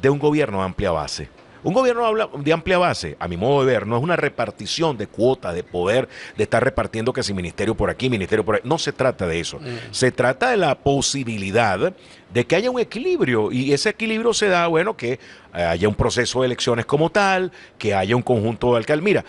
de un gobierno de amplia base. Un gobierno habla- de amplia base, a mi modo de ver, no es una repartición de cuotas, de poder, de estar repartiendo que si ministerio por aquí, ministerio por ahí. No se trata de eso. Se trata de la posibilidad de que haya un equilibrio y ese equilibrio se da, bueno, que eh, haya un proceso de elecciones como tal, que haya un conjunto de alcaldes. Mira,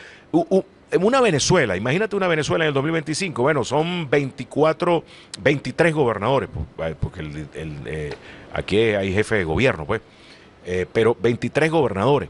una Venezuela, imagínate una Venezuela en el 2025, bueno, son 24, 23 gobernadores, pues, eh, porque el- el, eh, aquí hay jefe de gobierno, pues, eh, pero 23 gobernadores.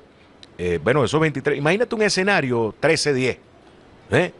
Eh, bueno, esos 23, imagínate un escenario 13-10, ¿eh?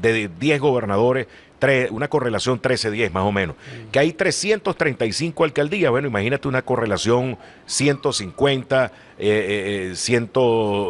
de 10 gobernadores, tres- una correlación 13-10 más o menos, que hay 335 alcaldías, bueno, imagínate una correlación 150, eh, eh, 100,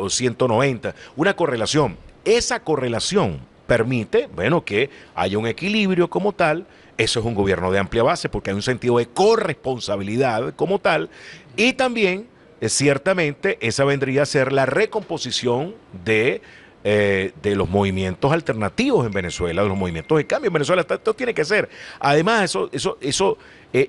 190, una correlación. Esa correlación permite, bueno, que haya un equilibrio como tal, eso es un gobierno de amplia base, porque hay un sentido de corresponsabilidad como tal, y también, eh, ciertamente, esa vendría a ser la recomposición de eh, de los movimientos alternativos en Venezuela, de los movimientos de cambio en Venezuela. Esto, tiene que ser. Además, eso, eso, eso, eh,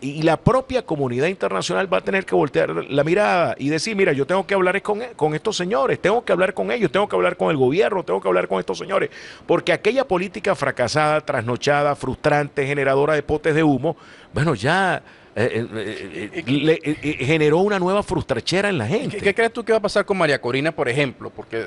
y la propia comunidad internacional va a tener que voltear la mirada y decir, mira, yo tengo que hablar con, con estos señores, tengo que hablar con ellos, tengo que hablar con el gobierno, tengo que hablar con estos señores, porque aquella política fracasada, trasnochada, frustrante, generadora de potes de humo, bueno, ya eh, eh, eh, le- generó una nueva frustrachera en la gente. ¿Qué, qué crees tú que va a pasar con María Corina, por ejemplo? Porque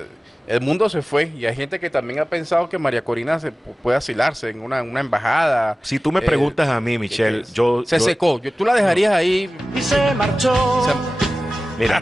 el mundo se fue y hay gente que también ha pensado que María Corina se pu- puede asilarse en una, una embajada. Si tú me Eh, preguntas a mí, Michelle, que- yo... Se yo- secó. Yo- ¿Tú la dejarías ahí? y se marchó. Se- Mira,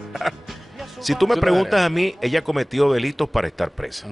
si tú me preguntas a mí, ella cometió delitos para estar presa.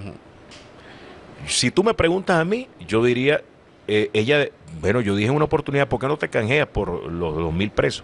Si tú me preguntas a mí, yo diría, eh, ella, bueno, yo dije en una oportunidad, ¿por qué no te canjeas por los dos mil presos?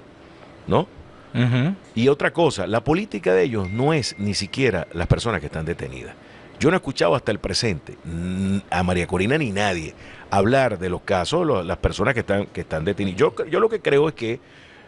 ¿No? Y otra cosa, la política de ellos no es ni siquiera las personas que están detenidas. Yo no he escuchado hasta el presente mm, a María Corina ni nadie hablar de los casos, lo- las personas que están, que están detenidas. Yo, yo lo que creo es que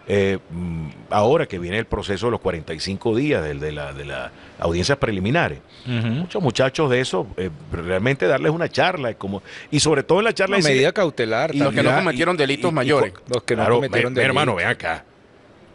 eh, mm, ahora que viene el proceso de los 45 días del- de, la, de las audiencias preliminares, muchos muchachos de eso, eh, realmente darles una charla, como, y sobre todo en la charla... Una decir- medida cautelar. y los que no cometieron delitos mayores. Los que no Claro, cometieron mi- mi hermano, delitos. ven acá.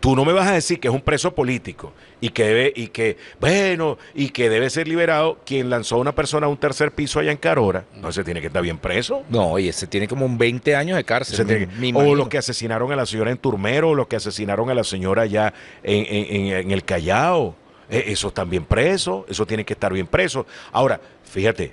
Tú no me vas a decir que es un preso político y que debe, y que, bueno, y que debe ser liberado quien lanzó a una persona a un tercer piso allá en Carora. No, se tiene que estar bien preso. No, y ese tiene como un 20 años de cárcel. Tiene me- o los que asesinaron a la señora en Turmero, o los que asesinaron a la señora allá en, en- en- en el Callao. Esos están bien presos, eso tiene que estar bien preso. Ahora, fíjate,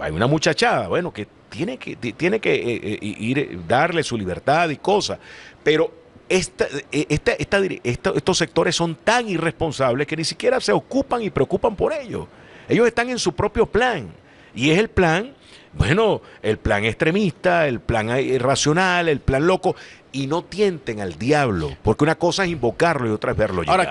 hay una muchachada, bueno, que tiene que, ti- tiene que eh, eh, ir, darle su libertad y cosas, pero eh, esta- esta esta- estos sectores son tan irresponsables que ni siquiera se ocupan y preocupan por ellos. Ellos están en su propio plan. Y es el plan, bueno, el plan extremista, el plan irracional, el plan loco. Y no tienten al diablo, porque una cosa es invocarlo y otra es verlo llegar. Ahora,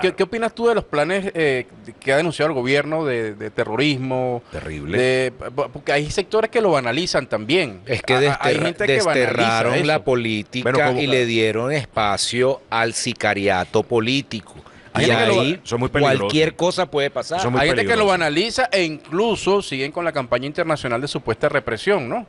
¿qué, qué opinas tú de los planes eh, que ha denunciado el gobierno de, de terrorismo? Terrible. De- porque hay sectores que lo banalizan también. Es que desterra- hay gente que desterraron la eso. política Bueno, y le dieron espacio al sicariato político. Hay y gente que lo- ahí es muy cualquier cosa puede pasar. Hay gente que lo banaliza e incluso siguen con la campaña internacional de supuesta represión, ¿no?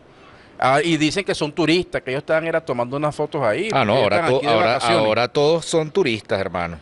Ah, y dicen que son turistas, que ellos estaban era tomando unas fotos ahí. Ah, no, ahora, to- todos son turistas, hermano.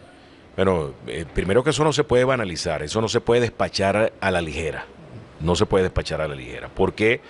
Bueno, eh, primero que eso no se puede banalizar, eso no se puede despachar a la ligera. No se puede despachar a la ligera. Porque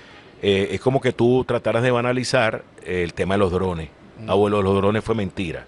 eh, es como que tú trataras de banalizar el tema de los drones. Mm. Abuelo, los drones fue mentira.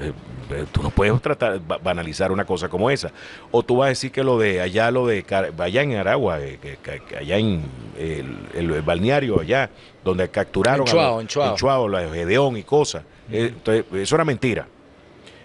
Eh, eh, tú no puedes tratar ba- banalizar una cosa como esa. O tú vas a decir que lo de allá, lo de Car- allá en Aragua, eh, que, que- que allá en el, el- el balneario allá, donde capturaron En Chuao, a los, en Chuao. Chuao, la de Gedeón y cosas. Eh, entonces, eso era mentira.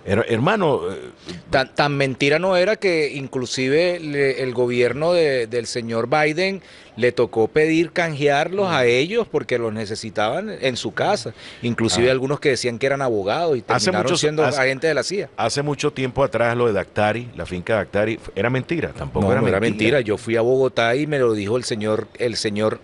Her- hermano, eh, Tan, tan mentira no era que inclusive le- el gobierno de- del señor Biden le tocó pedir canjearlos a ellos porque los necesitaban en su casa. Inclusive Ah. algunos que decían que eran abogados y terminaron siendo hace- agentes de la CIA. Hace mucho tiempo atrás lo de Dactari, la finca Dactari, era mentira, tampoco No, era, no era mentira. mentira. Yo fui a Bogotá y me lo dijo el señor, el señor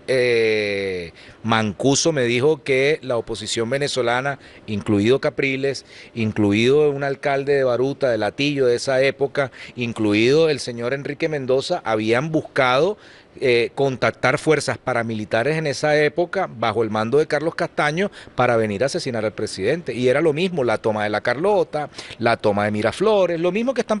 eh, Mancuso me dijo que la oposición venezolana, incluido Capriles, incluido un alcalde de Baruta, de Latillo de esa época, incluido el señor Enrique Mendoza, habían buscado eh, contactar fuerzas paramilitares en esa época bajo el mando de Carlos Castaño para venir a asesinar al presidente. Y era lo mismo, la toma de la Carlota, la toma de Miraflores, lo mismo que están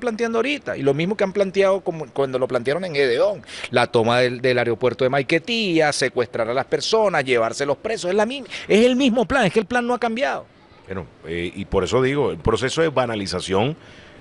planteando ahorita y lo mismo que han planteado como cuando lo plantearon en Gedeón, la toma del, aeropuerto de Maiquetía, secuestrar a las personas, llevarse los presos, es, la, es el mismo plan, es que el plan no ha cambiado. Bueno, eh, y por eso digo, el proceso de banalización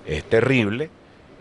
es terrible.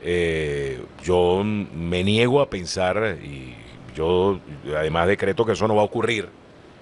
Eh, yo me niego a pensar y yo además decreto que eso no va a ocurrir,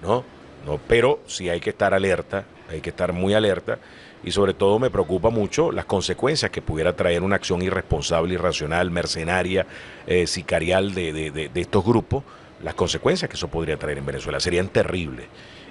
¿no? no pero sí hay que estar alerta, hay que estar muy alerta y sobre todo me preocupa mucho las consecuencias que pudiera traer una acción irresponsable, irracional, mercenaria, eh, sicarial de, de- de- estos grupos, las consecuencias que eso podría traer en Venezuela serían terribles.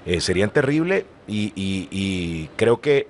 Eh, serían terribles y, y- y creo que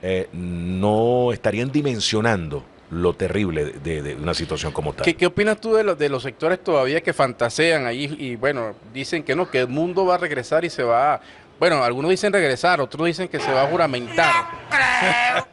eh, no estarían dimensionando lo terrible de, una situación como tal. ¿Qué, opinas tú de, los de los sectores todavía que fantasean ahí y bueno, dicen que no, que el mundo va a regresar y se va a... Bueno, algunos dicen regresar, otros dicen que se va a juramentar.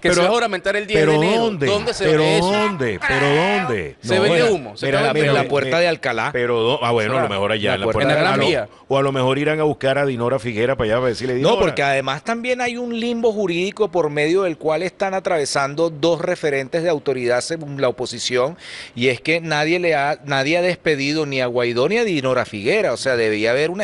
que se Pero- va a juramentar el 10 ¿Pero de enero. dónde? se ¿Pero ve eso? dónde? ¿Pero dónde? Se vende humo, se mira, está mira, en la puerta mira, de Alcalá. Pero, do- ah, bueno, a lo mejor allá, La en la puerta- la Gran Vía. O a lo mejor irán a buscar a Dinora Figuera para allá para decirle No, porque además también hay un limbo jurídico por medio del cual están atravesando dos referentes de autoridad según la oposición y es que nadie le ha nadie ha despedido ni a Guaidó ni a Dinora Figuera, o sea, debía haber una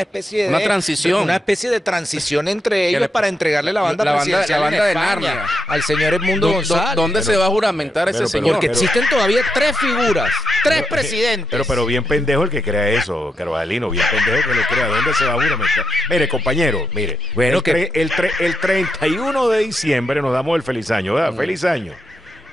especie de Una transición. una especie de transición entre ellos le- para entregarle la banda la banda- la en banda de Narnia. al señor Edmundo ¿Dó- dó- González. ¿Dónde se va a juramentar ese pero- pero- señor? Porque pero- existen todavía tres figuras, tres presidentes. Pero, pero bien pendejo el que crea eso, Carvalino, bien pendejo que lo crea. ¿Dónde se va a juramentar? Mire, compañero, mire. Bueno, el, que- tre- el, tre- el 31 de diciembre nos damos el feliz año, ¿verdad? Feliz año.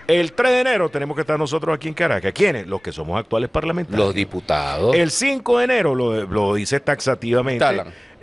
El 3 de enero tenemos que estar nosotros aquí en Caracas. ¿Quiénes? Los que somos actuales parlamentarios. los diputados. El 5 de enero, lo, lo dice taxativamente.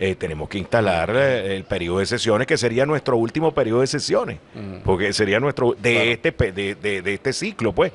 Eh, tenemos que instalar eh, el periodo de sesiones, que sería nuestro último periodo de sesiones, porque sería nuestro, de, Claro. este, de, de- de este ciclo, pues,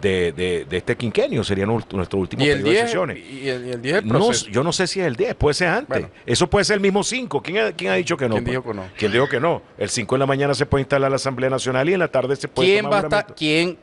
de, de- de este quinquenio, sería nu- nuestro último periodo 10, de sesiones. y el, y el 10 el No, proceso. yo no sé si es el 10, puede ser antes. Bueno. Eso puede ser el mismo 5. ¿Quién ha, quién ha dicho que no? ¿Quién pues? dijo que no? ¿Quién dijo que no? El 5 en la mañana se puede instalar la Asamblea Nacional y en la tarde se puede ¿Quién va, a estar, quién,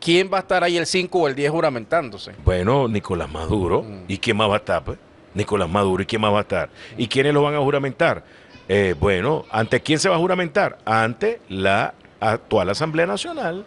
¿Quién va a estar ahí el 5 o el 10 juramentándose? Bueno, Nicolás Maduro. Mm. ¿Y quién más va a estar? pues? Nicolás Maduro. ¿Y quién más va a estar? ¿Y quiénes lo van a juramentar? Eh, bueno, ¿ante quién se va a juramentar? Ante la actual Asamblea Nacional.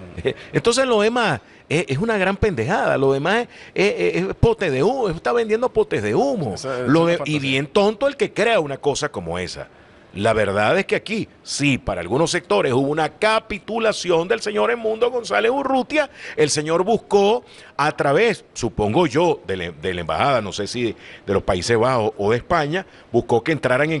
Entonces lo demás es, es una gran pendejada, lo demás es, es- es pote de humo, está vendiendo potes de humo. Lo de- y bien tonto el que crea una cosa como esa. La verdad es que aquí, sí, para algunos sectores hubo una capitulación del señor Edmundo González Urrutia. El señor buscó a través, supongo yo, de la, de la embajada, no sé si de, de los Países Bajos o de España, buscó que entraran en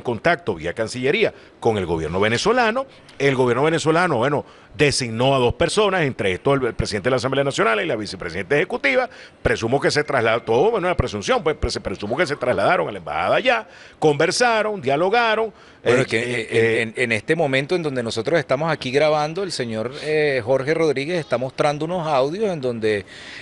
contacto vía Cancillería con el gobierno venezolano. El gobierno venezolano, bueno, designó a dos personas, entre estos el, el presidente de la Asamblea Nacional y la vicepresidenta ejecutiva. Presumo que se trasladó, todo, bueno, una presunción, pues presumo que se trasladaron a la embajada allá, conversaron, dialogaron. Bueno, eh, es que eh, en, en- en este momento en donde nosotros estamos aquí grabando, el señor eh, Jorge Rodríguez está mostrando unos audios en donde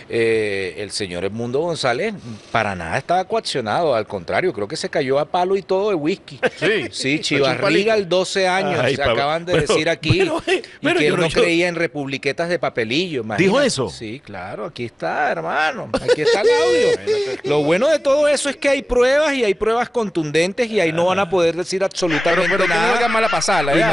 eh, el señor Edmundo González para nada estaba coaccionado, al contrario, creo que se cayó a palo y todo de whisky. Sí. Sí, Chivarriga al 12 años, Ay, se acaban de decir aquí. eh, y que él no- yo- creía en republiquetas de papelillo. ¿Dijo eso? Sí, claro, aquí está, hermano. Aquí está el audio. Lo bueno de todo eso es que hay pruebas y hay pruebas contundentes y ahí no van a poder decir absolutamente pero que no nada. mala pasada, edad,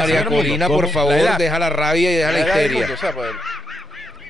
María. Corina, por favor, La deja la rabia y deja la La histeria. mundo, o sea, pues,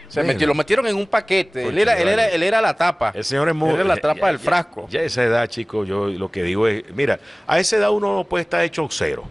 se Bueno. metió- lo metieron en un paquete. Él era, él, era, él era la tapa. El señor es muy. Él era la ya- tapa ya- del ya- frasco. Ya, a esa edad, chico, yo lo que digo es, mira, a esa edad uno no puede estar hecho cero.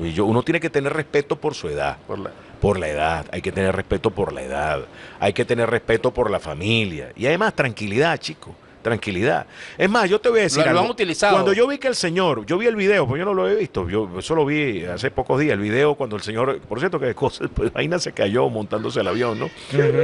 Y yo, uno tiene que tener respeto por su edad, Por la- por la edad. Hay que tener respeto por la edad. Hay que tener respeto por la familia. Y además, tranquilidad, chico. Tranquilidad. Es más, yo te voy a decir. Lo- lo han utilizado. Cuando yo vi que el señor, yo vi el video, pues yo no lo he visto, yo solo vi hace pocos días el video cuando el señor, por cierto que cosa, pues, Aina se cayó montándose el avión, ¿no?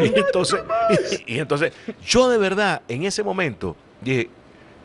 y, entonces, y entonces, yo de verdad, en ese momento, dije,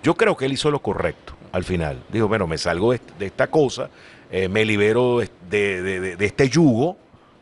yo creo que él hizo lo correcto al final. Dijo, bueno, me salgo de, de esta cosa, eh, me libero de, de- de- de este yugo,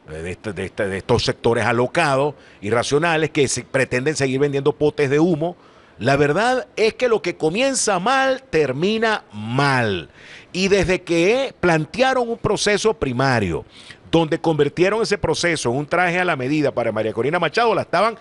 eh, de, este- de este- de estos sectores alocados, irracionales, que se- pretenden seguir vendiendo potes de humo. La verdad es que lo que comienza mal, termina mal. Y desde que plantearon un proceso primario, donde convirtieron ese proceso en un traje a la medida para María Corina Machado, la estaban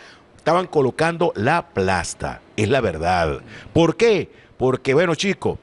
estaban colocando la plasta, es la verdad. ¿Por qué? Porque, bueno, chicos,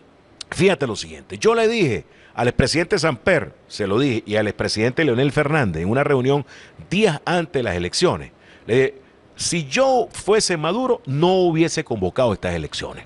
fíjate lo siguiente, yo le dije al expresidente Samper, se lo dije, y al expresidente Leonel Fernández en una reunión días antes de las elecciones, le dije, si yo fuese Maduro, no hubiese convocado estas elecciones,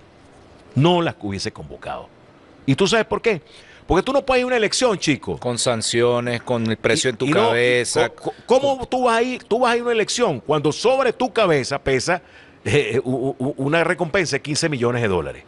no las hubiese convocado. ¿Y tú sabes por qué? Porque tú no puedes ir a una elección, chico, Con sanciones, con el precio y- en tu no, cabeza. ¿Cómo tú vas a ir, tú vas a ir a una elección cuando sobre tu cabeza pesa eh, u- una recompensa de 15 millones de dólares?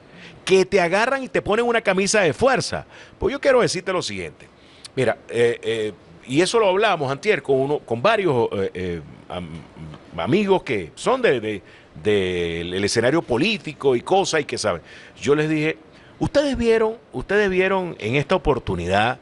Que te agarran y te ponen una camisa de fuerza. Pues yo quiero decirte lo siguiente. Mira, eh, eh, y eso lo hablamos antier con, uno, con varios eh, eh, amigos que son de, de- del escenario político y cosas y que saben. Yo les dije, ustedes vieron, ustedes vieron en esta oportunidad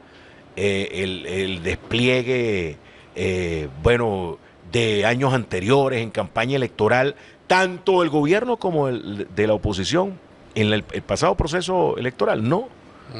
eh, el, el despliegue, eh, bueno, de años anteriores en campaña electoral, tanto el gobierno como el de la oposición en el pasado proceso electoral. No,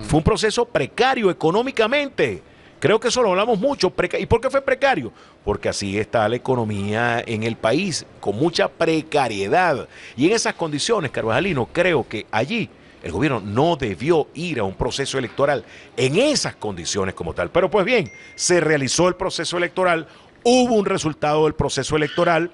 fue un proceso precario económicamente. Creo que eso lo hablamos mucho. ¿Y por qué fue precario? Porque así está la economía en el país, con mucha precariedad. Y en esas condiciones, Carvajalino, creo que allí el gobierno no debió ir a un proceso electoral en esas condiciones como tal. Pero pues bien, se realizó el proceso electoral, hubo un resultado del proceso electoral,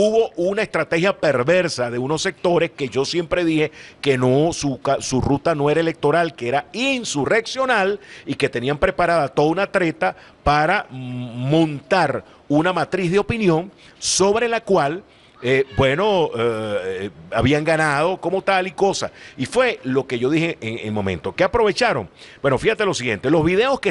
hubo una estrategia perversa de unos sectores que yo siempre dije que no su, su ruta no era electoral, que era insurreccional y que tenían preparada toda una treta para montar una matriz de opinión sobre la cual eh, bueno, eh, habían ganado como tal y cosa. Y fue lo que yo dije en el momento. ¿Qué aprovecharon? Bueno, fíjate lo siguiente. Los videos que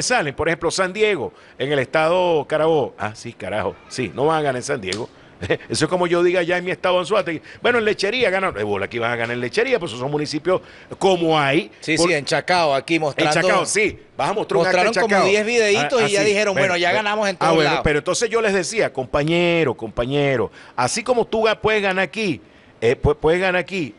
salen, por ejemplo, San Diego, en el estado Carabobo. Ah, sí, carajo. Sí, no van a ganar en San Diego. Eso es como yo diga ya en mi estado Anzuategui. Bueno, en Lechería ganan. Eh, bola, aquí van a ganar en Lechería, pues esos son municipios como hay. Sí, Por- sí, en Chacao, aquí en mostrando. Chacao, sí. Vas a mostrar un en Mostraron como Chacao. 10 videitos y ya así. dijeron, bueno, ya ganamos en Ah, todos bueno, lados. pero entonces yo les decía, compañero, compañero, así como tú puedes ganar aquí, eh, pu- puedes ganar aquí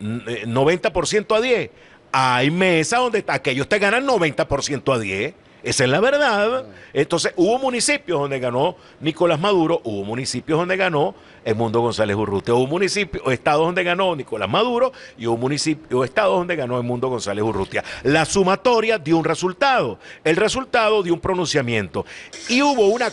mm, eh, 90% a 10, hay mesas donde aquellos te ganan 90% a 10. Esa es la verdad. Entonces, hubo municipios donde ganó Nicolás Maduro, hubo municipios donde ganó Edmundo González Urrutia. Hubo municipios o estados donde ganó Nicolás Maduro y hubo municipios o estados donde ganó Edmundo González Urrutia. La sumatoria dio un resultado, el resultado dio un pronunciamiento. Y hubo una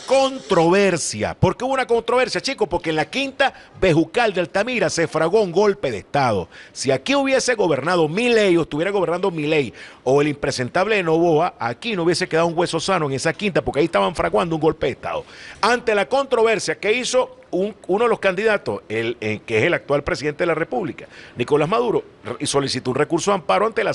controversia. ¿Por qué hubo una controversia, chicos? Porque en la quinta Bejucal de Altamira se fragó un golpe de Estado. Si aquí hubiese gobernado Milei o estuviera gobernando Milei o el impresentable de Novoa, aquí no hubiese quedado un hueso sano en esa quinta porque ahí estaban fraguando un golpe de Estado. Ante la controversia que hizo uno de los candidatos, el, eh, que es el actual presidente de la República, Nicolás Maduro, solicitó un recurso de amparo ante la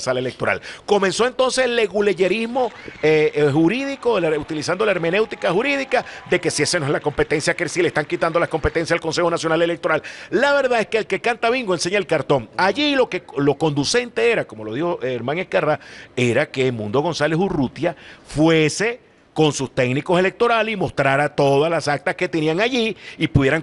sala electoral. Comenzó entonces el leguleyerismo eh, eh, jurídico, utilizando la hermenéutica jurídica, de que si esa no es la competencia, que si le están quitando las competencias al Consejo Nacional Electoral. La verdad es que el que canta bingo enseña el cartón. Allí lo que lo conducente era, como lo dijo Hermán Escarra, era que Mundo González Urrutia fuese con sus técnicos electorales y mostrara todas las actas que tenían allí y pudieran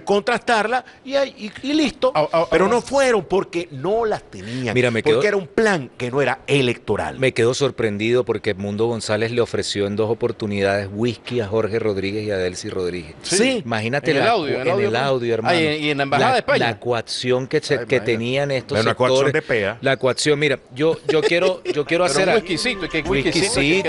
contrastarlas y, y, listo. Ah, ah, Pero ah. no fueron porque no las tenían. Mira, me porque era un plan que no era electoral. Me quedo sorprendido porque Mundo González le ofreció en dos oportunidades whisky a Jorge Rodríguez y a Delcy Rodríguez. Sí, imagínate en el audio, en el audio, hermano. y, en la embajada de España. La coacción que, que tenían estos la coacción de PEA. La coacción, mira, yo yo quiero yo quiero hacer un whiskycito, que sí,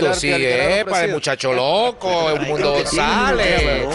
para el muchacho loco, el mundo sale.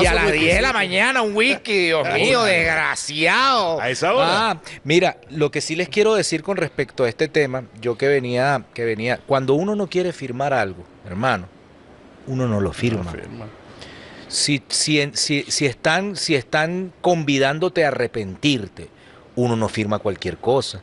Y a las 10 de la mañana un whisky, Dios mío, desgraciado. A esa hora. Ah, mira, lo que sí les quiero decir con respecto a este tema, yo que venía, que venía, cuando uno no quiere firmar algo, hermano, uno no lo firma. Si, si, si, si, están, si están convidándote a arrepentirte, uno no firma cualquier cosa.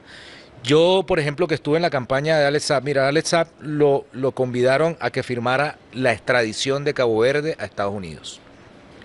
Yo, por ejemplo, que estuve en la campaña de Alex Saab, mira, Alex Saab lo, lo convidaron a que firmara la extradición de Cabo Verde a Estados Unidos.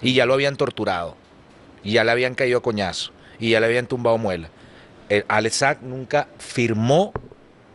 Y ya lo habían torturado. Y ya le habían caído a coñazo. Y ya le habían tumbado muela. El Alex nunca firmó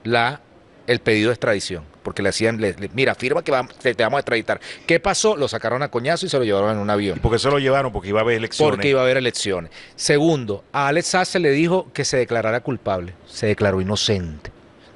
la, el pedido de extradición porque le hacían, mira, firma que te, vamos a extraditar. ¿Qué pasó? Lo sacaron a coñazo y se lo llevaron en un avión. ¿Por qué se lo llevaron? Porque iba a haber elecciones. Porque iba a haber elecciones. Segundo, a Alex Sass se le dijo que se declarara culpable. Se declaró inocente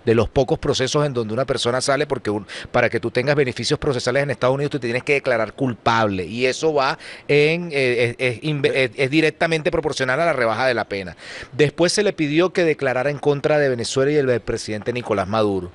de los pocos procesos en donde una persona sale, porque para que tú tengas beneficios procesales en Estados Unidos tú te tienes que declarar culpable y eso va en eh, es, directamente proporcional a la rebaja de la pena. Después se le pidió que declarara en contra de Venezuela y el presidente Nicolás Maduro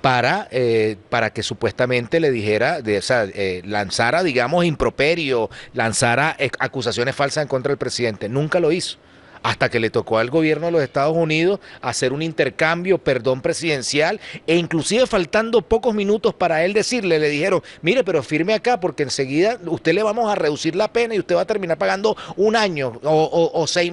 para, eh, para que supuestamente le dijera, de, esa eh, lanzara, digamos, improperio, lanzara acusaciones falsas en contra del presidente. Nunca lo hizo hasta que le tocó al gobierno de los Estados Unidos hacer un intercambio, perdón presidencial, e inclusive faltando pocos minutos para él decirle, le dijeron, mire, pero firme acá porque enseguida usted le vamos a reducir la pena y usted va a terminar pagando un año o, o seis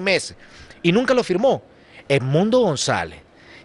meses. Y nunca lo firmó. Edmundo González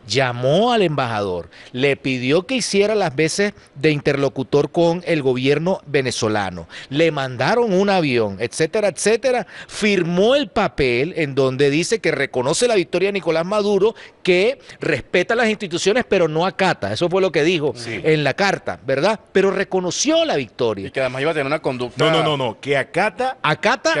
llamó al embajador, le pidió que hiciera las veces de interlocutor con el gobierno venezolano, le mandaron un avión, etcétera, etcétera, firmó el papel en donde dice que reconoce la victoria de Nicolás Maduro, que respeta las instituciones pero no acata, eso fue lo que dijo en la carta, ¿verdad? Pero reconoció la victoria. Y que además iba a tener una conducta... No, no, no, no, que acata... Acata... Que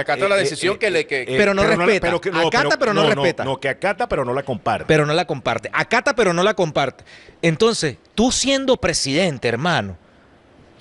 acata la eh, decisión eh, que le... Que, pero no respeta. acata pero no, respeta. No, que acata pero no la comparte. Pero no la comparte. Acata pero no la comparte. Entonces, tú siendo presidente, hermano,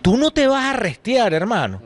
tú no te vas a restear, hermano.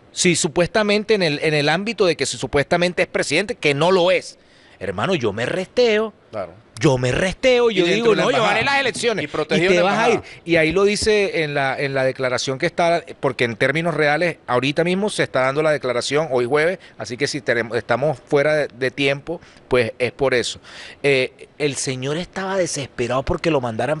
Si supuestamente en el, en el ámbito de que si supuestamente es presidente, que no lo es. Hermano, yo me resteo. Claro. Yo me resteo, yo digo, no, yo haré las elecciones. Y, te vas a ir. Y ahí lo dice en la, en la declaración que está, porque en términos reales, ahorita mismo se está dando la declaración, hoy jueves, así que si tenemos, estamos fuera de, tiempo, pues es por eso. Eh, el señor estaba desesperado porque lo mandaran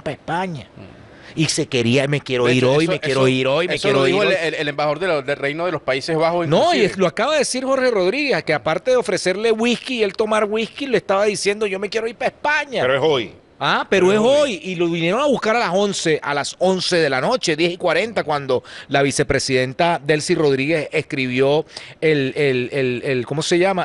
para España. Mm y se quería, me quiero ir hoy, me quiero ir hoy, me quiero ir hoy. El, el, embajador del Reino de los Países Bajos. No, y lo acaba de decir Jorge Rodríguez, que aparte de ofrecerle whisky y él tomar whisky, le estaba diciendo yo me quiero ir para España. Pero es hoy. Ah, pero es hoy. Y lo vinieron a buscar a las 11, a las 11 de la noche, 10 y 40, cuando la vicepresidenta Delcy Rodríguez escribió el, el, el, ¿cómo se llama?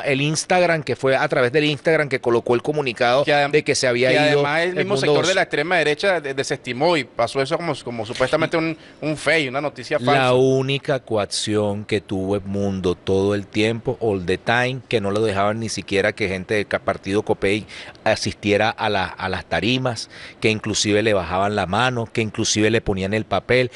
El Instagram, que fue a través del Instagram que colocó el comunicado de que se había ido. Además, el mismo sector de la extrema derecha desestimó y pasó eso como, como supuestamente un, un fake, una noticia falsa. La única coacción que tuvo el mundo todo el tiempo, all the time, que no lo dejaban ni siquiera que gente del partido COPEI asistiera a, la, a las tarifas tarimas, que inclusive le bajaban la mano, que inclusive le ponían el papel,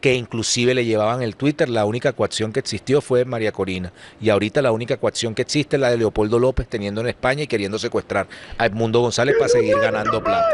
que inclusive le llevaban el Twitter. La única coacción que existió fue María Corina. Y ahorita la única coacción que existe es la de Leopoldo López teniendo en España y queriendo secuestrar a Edmundo González para seguir ganando plata.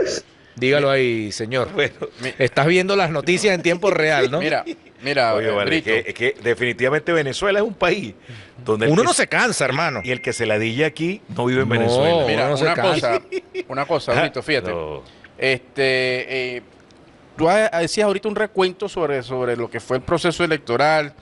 Dígalo ahí, señor. Bueno, estás viendo las noticias en tiempo real, ¿no? Mira, mira, Oye, eh, vale, es, que, es que definitivamente Venezuela es un país donde Uno no se- cansa, hermano. y el que se ladilla aquí no vive en No. Venezuela. mira, no se una cansa. cosa, una cosa, Brito, fíjate. No. Este, eh, tú decías ahorita un recuento sobre, sobre lo que fue el proceso electoral,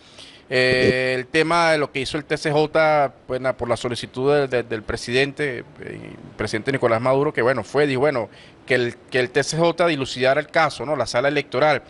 eh, el tema de lo que hizo el TCJ pues, na- por la solicitud del- presidente, eh, el presidente Nicolás Maduro, que bueno, fue, dijo, bueno, que el, que el TCJ dilucidara el caso, ¿no? La sala electoral.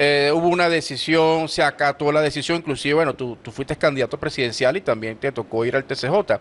Eh, hubo una decisión, se acató la decisión, inclusive, bueno, tú, tú fuiste candidato presidencial y también te tocó ir al TCJ.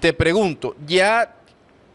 Te pregunto, ya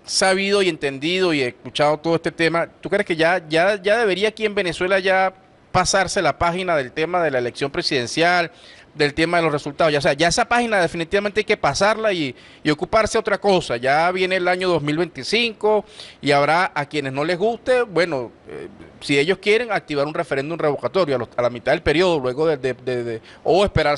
sabido y entendido y escuchado todo este tema, ¿tú crees que ya, ya, ya debería aquí en Venezuela ya pasarse la página del tema de la elección presidencial, del tema de los resultados? Ya, sea, ya esa página definitivamente hay que pasarla y, y ocuparse de otra cosa. Ya viene el año 2025 y habrá a quienes no les guste, bueno, eh, si ellos quieren activar un referéndum revocatorio a, los- a la mitad del periodo, luego de, de- de- de- o esperar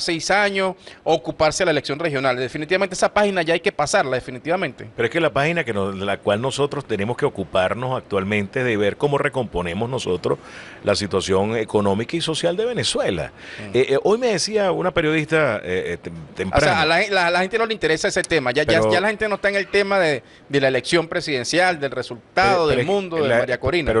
seis años, o ocuparse de la elección regional. Definitivamente esa página ya hay que pasarla, definitivamente. Pero es que la página que nos- la cual nosotros tenemos que ocuparnos actualmente de ver cómo recomponemos nosotros la situación económica y social de Venezuela. Eh, eh, hoy me decía una periodista eh, eh, tem- O temprano. sea, a la, la- la gente no le interesa ese tema. Ya, ya- Pero- ya la gente no está en el tema de, de la elección presidencial, del resultado, Pero- del pero mundo, de María Corina. Pero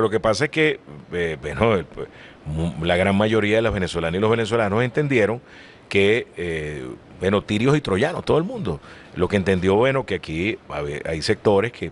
lo que pasa es que, eh, bueno, pues, la gran mayoría de las venezolanas y los venezolanos entendieron que, eh, bueno, tirios y troyanos, todo el mundo. Lo que entendió, bueno, que aquí hay sectores que,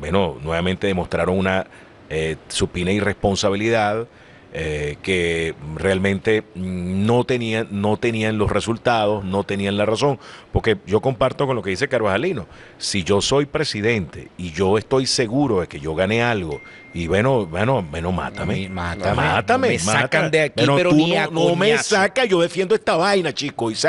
bueno, nuevamente demostraron una eh, supina irresponsabilidad. Eh, que realmente no tenían, no tenían los resultados, no tenían la razón, porque yo comparto con lo que dice Carvajalino, si yo soy presidente y yo estoy seguro de que yo gané algo, y bueno, bueno, bueno, mátame, mátame. mátame, No me sacan de aquí, Bueno, pero tú ni no, a no me saca, yo defiendo esta vaina, chico, y se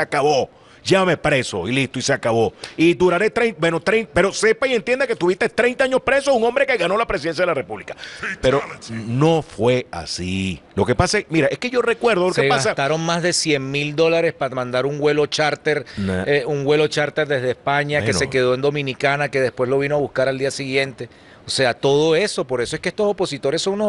acabó. Llévame preso y listo, y se acabó. Y duraré 30, bueno, 30, pero sepa y entienda que tuviste 30 años preso un hombre que ganó la presidencia de la República. Pero no fue así. Lo que pasa es, mira, es que yo recuerdo lo Se que pasa. gastaron más de 100 mil dólares para mandar un vuelo charter, Nah. eh, un vuelo charter desde España que se quedó en Dominicana, que después lo vino a buscar al día siguiente. O sea, todo eso, por eso es que estos opositores son unos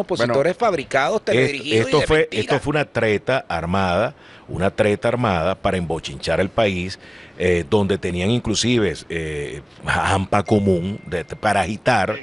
opositores fabricados, teledirigidos esto y de fue, mentira. esto fue una treta armada, una treta armada para embochinchar el país, eh, donde tenían inclusive eh, hampa común de- para agitar.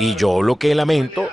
Y yo lo que lamento,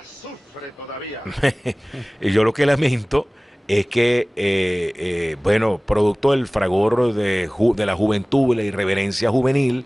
y yo lo que lamento es que, eh, eh, bueno, producto del fragor de, ju- de la juventud y la irreverencia juvenil,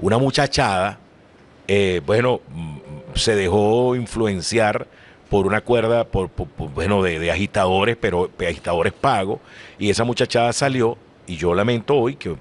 una muchachada, eh, bueno, se dejó influenciar por una cuerda, por, bueno, de, agitadores, pero agitadores pagos, y esa muchachada salió, y yo lamento hoy que,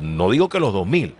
no digo que los 2000,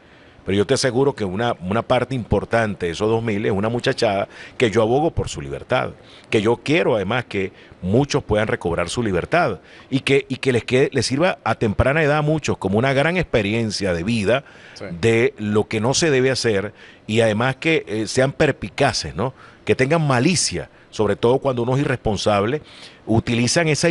pero yo te aseguro que una, una parte importante de esos 2000 es una muchachada que yo abogo por su libertad, que yo quiero además que muchos puedan recobrar su libertad y que, y que les, quede, les sirva a temprana edad a muchos como una gran experiencia de vida Sí. de lo que no se debe hacer y además que eh, sean perpicaces, ¿no? que tengan malicia, sobre todo cuando uno es irresponsable, utilizan esa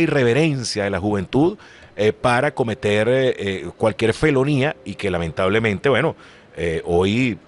irreverencia de la juventud eh, para cometer eh, cualquier felonía y que lamentablemente, bueno, hoy,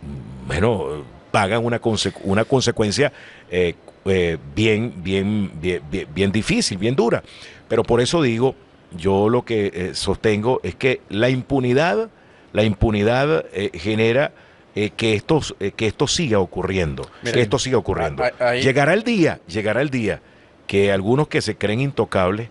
bueno, pagan una, conse- una consecuencia eh, eh, bien, bien, bien, bien, bien difícil, bien dura. Pero por eso digo, yo lo que eh, sostengo es que la impunidad, la impunidad eh, genera eh, que, esto, que esto siga ocurriendo, Mira, que esto siga ocurriendo. ahí- Llegará el día, llegará el día que algunos que se creen intocables,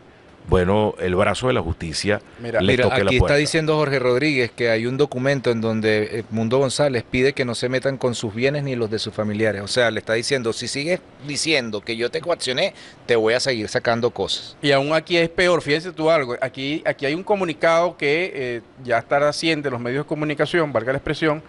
bueno, el brazo de la justicia Mira, les Mira, toque la aquí puerta. está diciendo Jorge Rodríguez que hay un documento en donde Mundo González pide que no se metan con sus bienes ni los de sus familiares. O sea, le está diciendo, si sigues diciendo que yo te coaccioné, te voy a seguir sacando cosas. Y aún aquí es peor, fíjense tú algo, aquí, aquí hay un comunicado que eh, ya está haciendo los medios de comunicación, valga la expresión,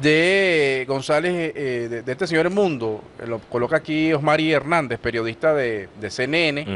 de González, eh, de, de este señor Mundo, lo coloca aquí Osmari Hernández, periodista de, de CNN,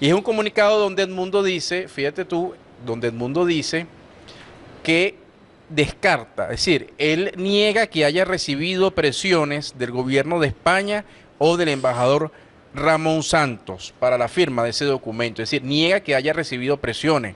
y es un comunicado donde Edmundo dice, fíjate tú, donde Edmundo dice que descarta, es decir, él niega que haya recibido presiones del gobierno de España o del embajador Ramón Santos para la firma de ese documento. Es decir, niega que haya recibido presiones.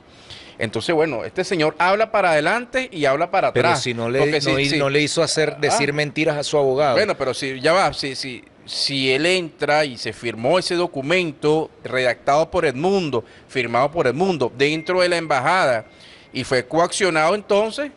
Entonces, bueno, este señor habla para adelante y habla para Pero atrás. si no le, no, si- hi- si- no le hizo hacer decir Ah. mentiras a su abogado. Bueno, pero si ya va, si, si, si él entra y se firmó ese documento redactado por Edmundo, firmado por Edmundo, dentro de la embajada y fue coaccionado entonces,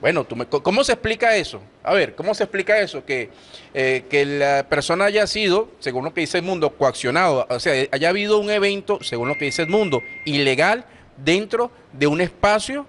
bueno, tú me- ¿cómo se explica eso? A ver, ¿cómo se explica eso? Que, eh, que la persona haya sido, según lo que dice Edmundo, coaccionado, o sea, haya habido un evento, según lo que dice Edmundo, ilegal dentro de un espacio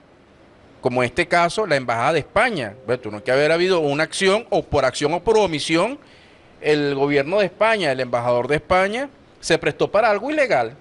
como en este caso la Embajada de España. Bueno, tuvo que haber habido una acción o por acción o por omisión, el gobierno de España, el embajador de España, se prestó para algo ilegal.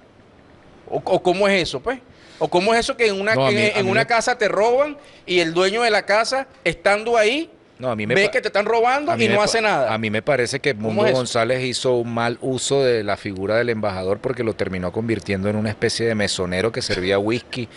¿O, o cómo es eso, pues? ¿O cómo es eso que en una, No, mí- en una me- casa te roban y el dueño de la casa, estando ahí, no, a mí me ve pa- que te están robando y no hace nada? A mí me parece que Mundo es? González hizo un mal uso de la figura del embajador porque lo terminó convirtiendo en una especie de mesonero que servía whisky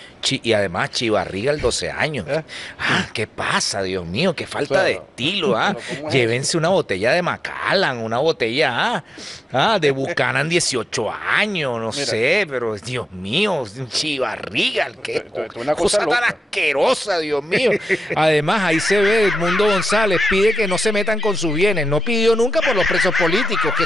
y además chivarriga al 12 años. ¿Eh? Ah, ¿qué pasa, Dios mío? Qué falta Claro. de estilo, ¿ah? Pero ¿cómo es Llévense una botella de Macallan, una botella, ah, ah, de Buchanan 18 años, no Mira. sé, pero Dios mío, chivarriga, qué una cosa tan loca. asquerosa, Dios mío. Además, ahí se ve Edmundo González, pide que no se metan con sus bienes. No pidió nunca por los presos políticos, que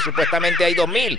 supuestamente hay dos mil.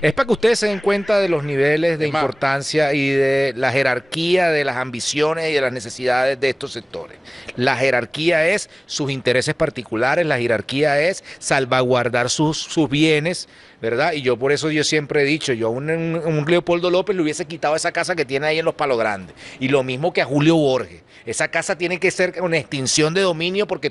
Es para que ustedes se den cuenta de los niveles de importancia y de la jerarquía de las ambiciones y de las necesidades de estos sectores. La jerarquía es sus intereses particulares, la jerarquía es salvaguardar sus, sus bienes, ¿verdad? Y yo por eso yo siempre he dicho, yo a un, un- un Leopoldo López le hubiese quitado esa casa que tiene ahí en Los Palos Grandes. Y lo mismo que a Julio Borges. Esa casa tiene que ser una extinción de dominio porque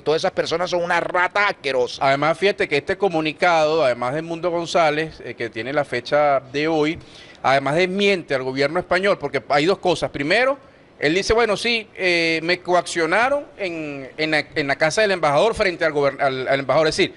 todas esas personas son unas ratas asquerosas. Además, fíjate que este comunicado, además de Mundo González, eh, que tiene la fecha de hoy, además desmiente al gobierno español, porque hay dos cosas. Primero, él dice, bueno, sí, eh, me coaccionaron en, en la, en la casa del embajador frente al, al- al embajador. Es decir,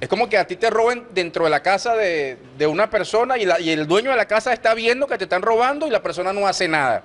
es como que a ti te roben dentro de la casa de, de una persona y, la- y el dueño de la casa está viendo que te están robando y la persona no hace nada.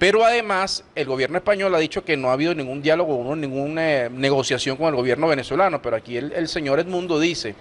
Pero además, el gobierno español ha dicho que no ha habido ningún diálogo, ninguna eh, negociación con el gobierno venezolano. Pero aquí el, el señor Edmundo dice,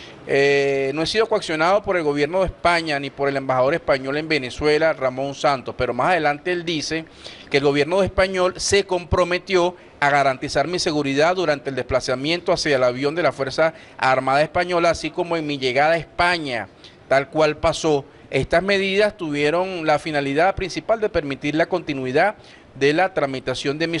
eh, no he sido coaccionado por el gobierno de España ni por el embajador español en Venezuela, Ramón Santos. Pero más adelante él dice que el gobierno de español se comprometió a garantizar mi seguridad durante el desplazamiento hacia el avión de la Fuerza Armada Española, así como en mi llegada a España, tal cual pasó. Estas medidas tuvieron la finalidad principal de permitir la continuidad de la tramitación de mi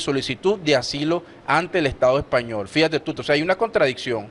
solicitud de asilo ante el Estado español. Fíjate tú, o sea, hay una contradicción,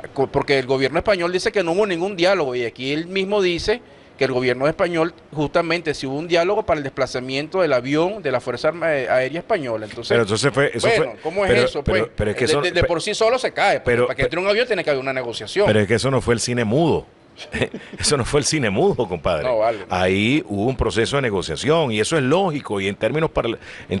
co- porque el gobierno español dice que no hubo ningún diálogo y aquí él mismo dice que el gobierno español justamente si hubo un diálogo para el desplazamiento del avión de la Fuerza eh, Aérea Española. Entonces, Pero entonces fue, eso bueno, fue- ¿cómo es pero- eso? pues? pero es que de, eso- de- por sí solo se cae, porque pero- para que entre un avión tiene que haber una negociación. Pero es que eso no fue el cine mudo. Eso no fue el cine mudo, compadre. No, vale. Ahí hubo un proceso de negociación y eso es lógico y en términos para, en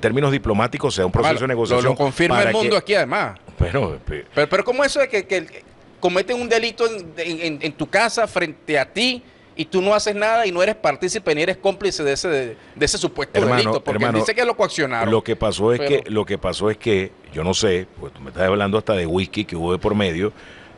términos diplomáticos sea un proceso de negociación. Lo, lo confirma el mundo que- aquí además. Bueno, pe- Pero, pero ¿cómo eso de que, que cometen un delito en, en- en- en tu casa frente a ti y tú no haces nada y no eres partícipe ni eres cómplice de ese, de, ese supuesto Hermano, delito? Porque él dice que lo coaccionaron. Lo que pasó es Pero- que, lo que pasó es que, yo no sé, pues tú me estás hablando hasta de whisky que hubo de por medio.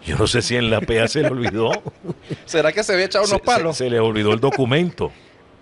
Yo no sé si en la PEA se le olvidó. ¿Será que se había echado se, unos palos? se- se le olvidó el documento.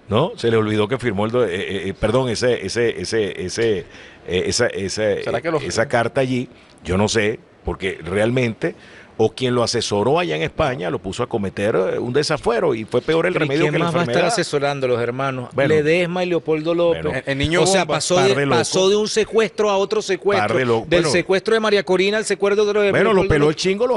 ¿No? Se le olvidó que firmó el eh, eh, eh, perdón, ese, ese, ese, ese, eh, esa, esa, ¿Será que lo esa carta allí, yo no sé, porque realmente, o quien lo asesoró allá en España lo puso a cometer eh, un desafuero y fue peor el Pero ¿y remedio ¿Quién que la más va a estar enfermedad. asesorando los hermanos? Bueno. Ledesma y Leopoldo López. Bueno. El- niño o sea, bomba, pasó de, pasó un secuestro a otro secuestro. De loco. Del Bueno. secuestro de María Corina al secuestro de Bueno, lo Leopoldo peló el chingo, lo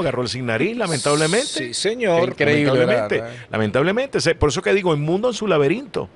agarró el sin nariz, lamentablemente. Sí, señor. Increíble, lamentablemente. Lamentablemente. Por eso que digo, el mundo en su laberinto.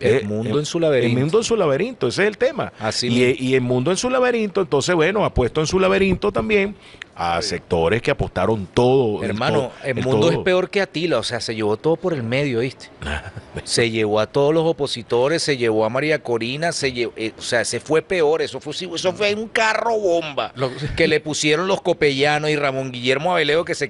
El Eh, mundo en su laberinto. El mundo en su laberinto, ese es el tema. Así y, el mundo en su laberinto, entonces, bueno, ha puesto en su laberinto también a sectores que apostaron todo. el Hermano, to- el mundo todo. es peor que Atila, o sea, se llevó todo por el medio, ¿viste? se llevó a todos los opositores, se llevó a María Corina, se llevó, eh, o sea, se fue peor, eso fue, eso fue un carro bomba Lo- que le pusieron los copellanos y Ramón Guillermo Abeleo que se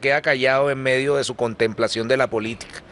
queda callado en medio de su contemplación de la política.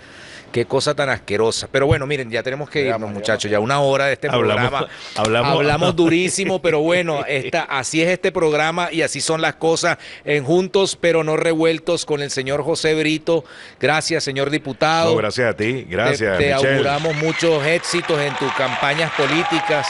Qué cosa tan asquerosa. Pero bueno, miren, ya tenemos que irnos, muchachos. Ya una hora de este Hablamos- programa. hablamos- hablamos durísimo, pero bueno, esta, así es este programa y así son las cosas en Juntos, pero no revueltos con el señor José Brito. Gracias, señor diputado. No, gracias a ti, gracias, Te, te auguramos muchos éxitos en tus campañas políticas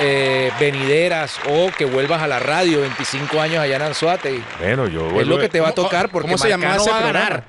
eh, venideras o que vuelvas a la radio 25 años allá en Anzuategui. Bueno, yo Es vuelvo- lo que te va a ¿Cómo- tocar porque cómo se Marcano ese va a programa? ganar.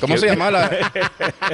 ¿Cómo se llamaba la,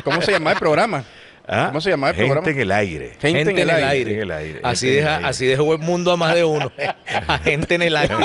¿Cómo se llamaba el programa? ¿Ah? ¿Cómo se llamaba el Gente programa? en el aire. Gente, Gente en el aire. Gente en el aire, Así gente en el deja, aire. así dejó el mundo a más de uno. a gente en el aire.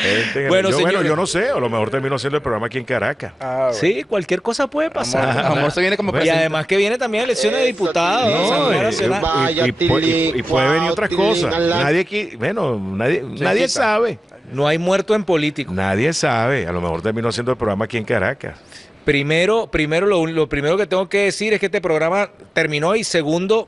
Gente en el- Bueno, yo, bueno, yo no sé, a lo mejor termino haciendo el programa aquí en Caracas. Ah, bueno. Sí, cualquier cosa puede pasar. Amor, amor se viene como y además que viene también elecciones de diputados. ¿no? No, y- Nacional. y, y y- y puede venir otras cosas. Nadie aquí, bueno, nadie, nadie sabe. No hay muerto en político. Nadie sabe. A lo mejor termino haciendo el programa aquí en Caracas. Primero, primero lo, lo primero que tengo que decir es que este programa terminó y segundo,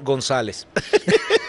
González.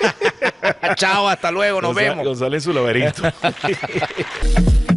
Chao, hasta luego, nos vemos. González en su laberinto.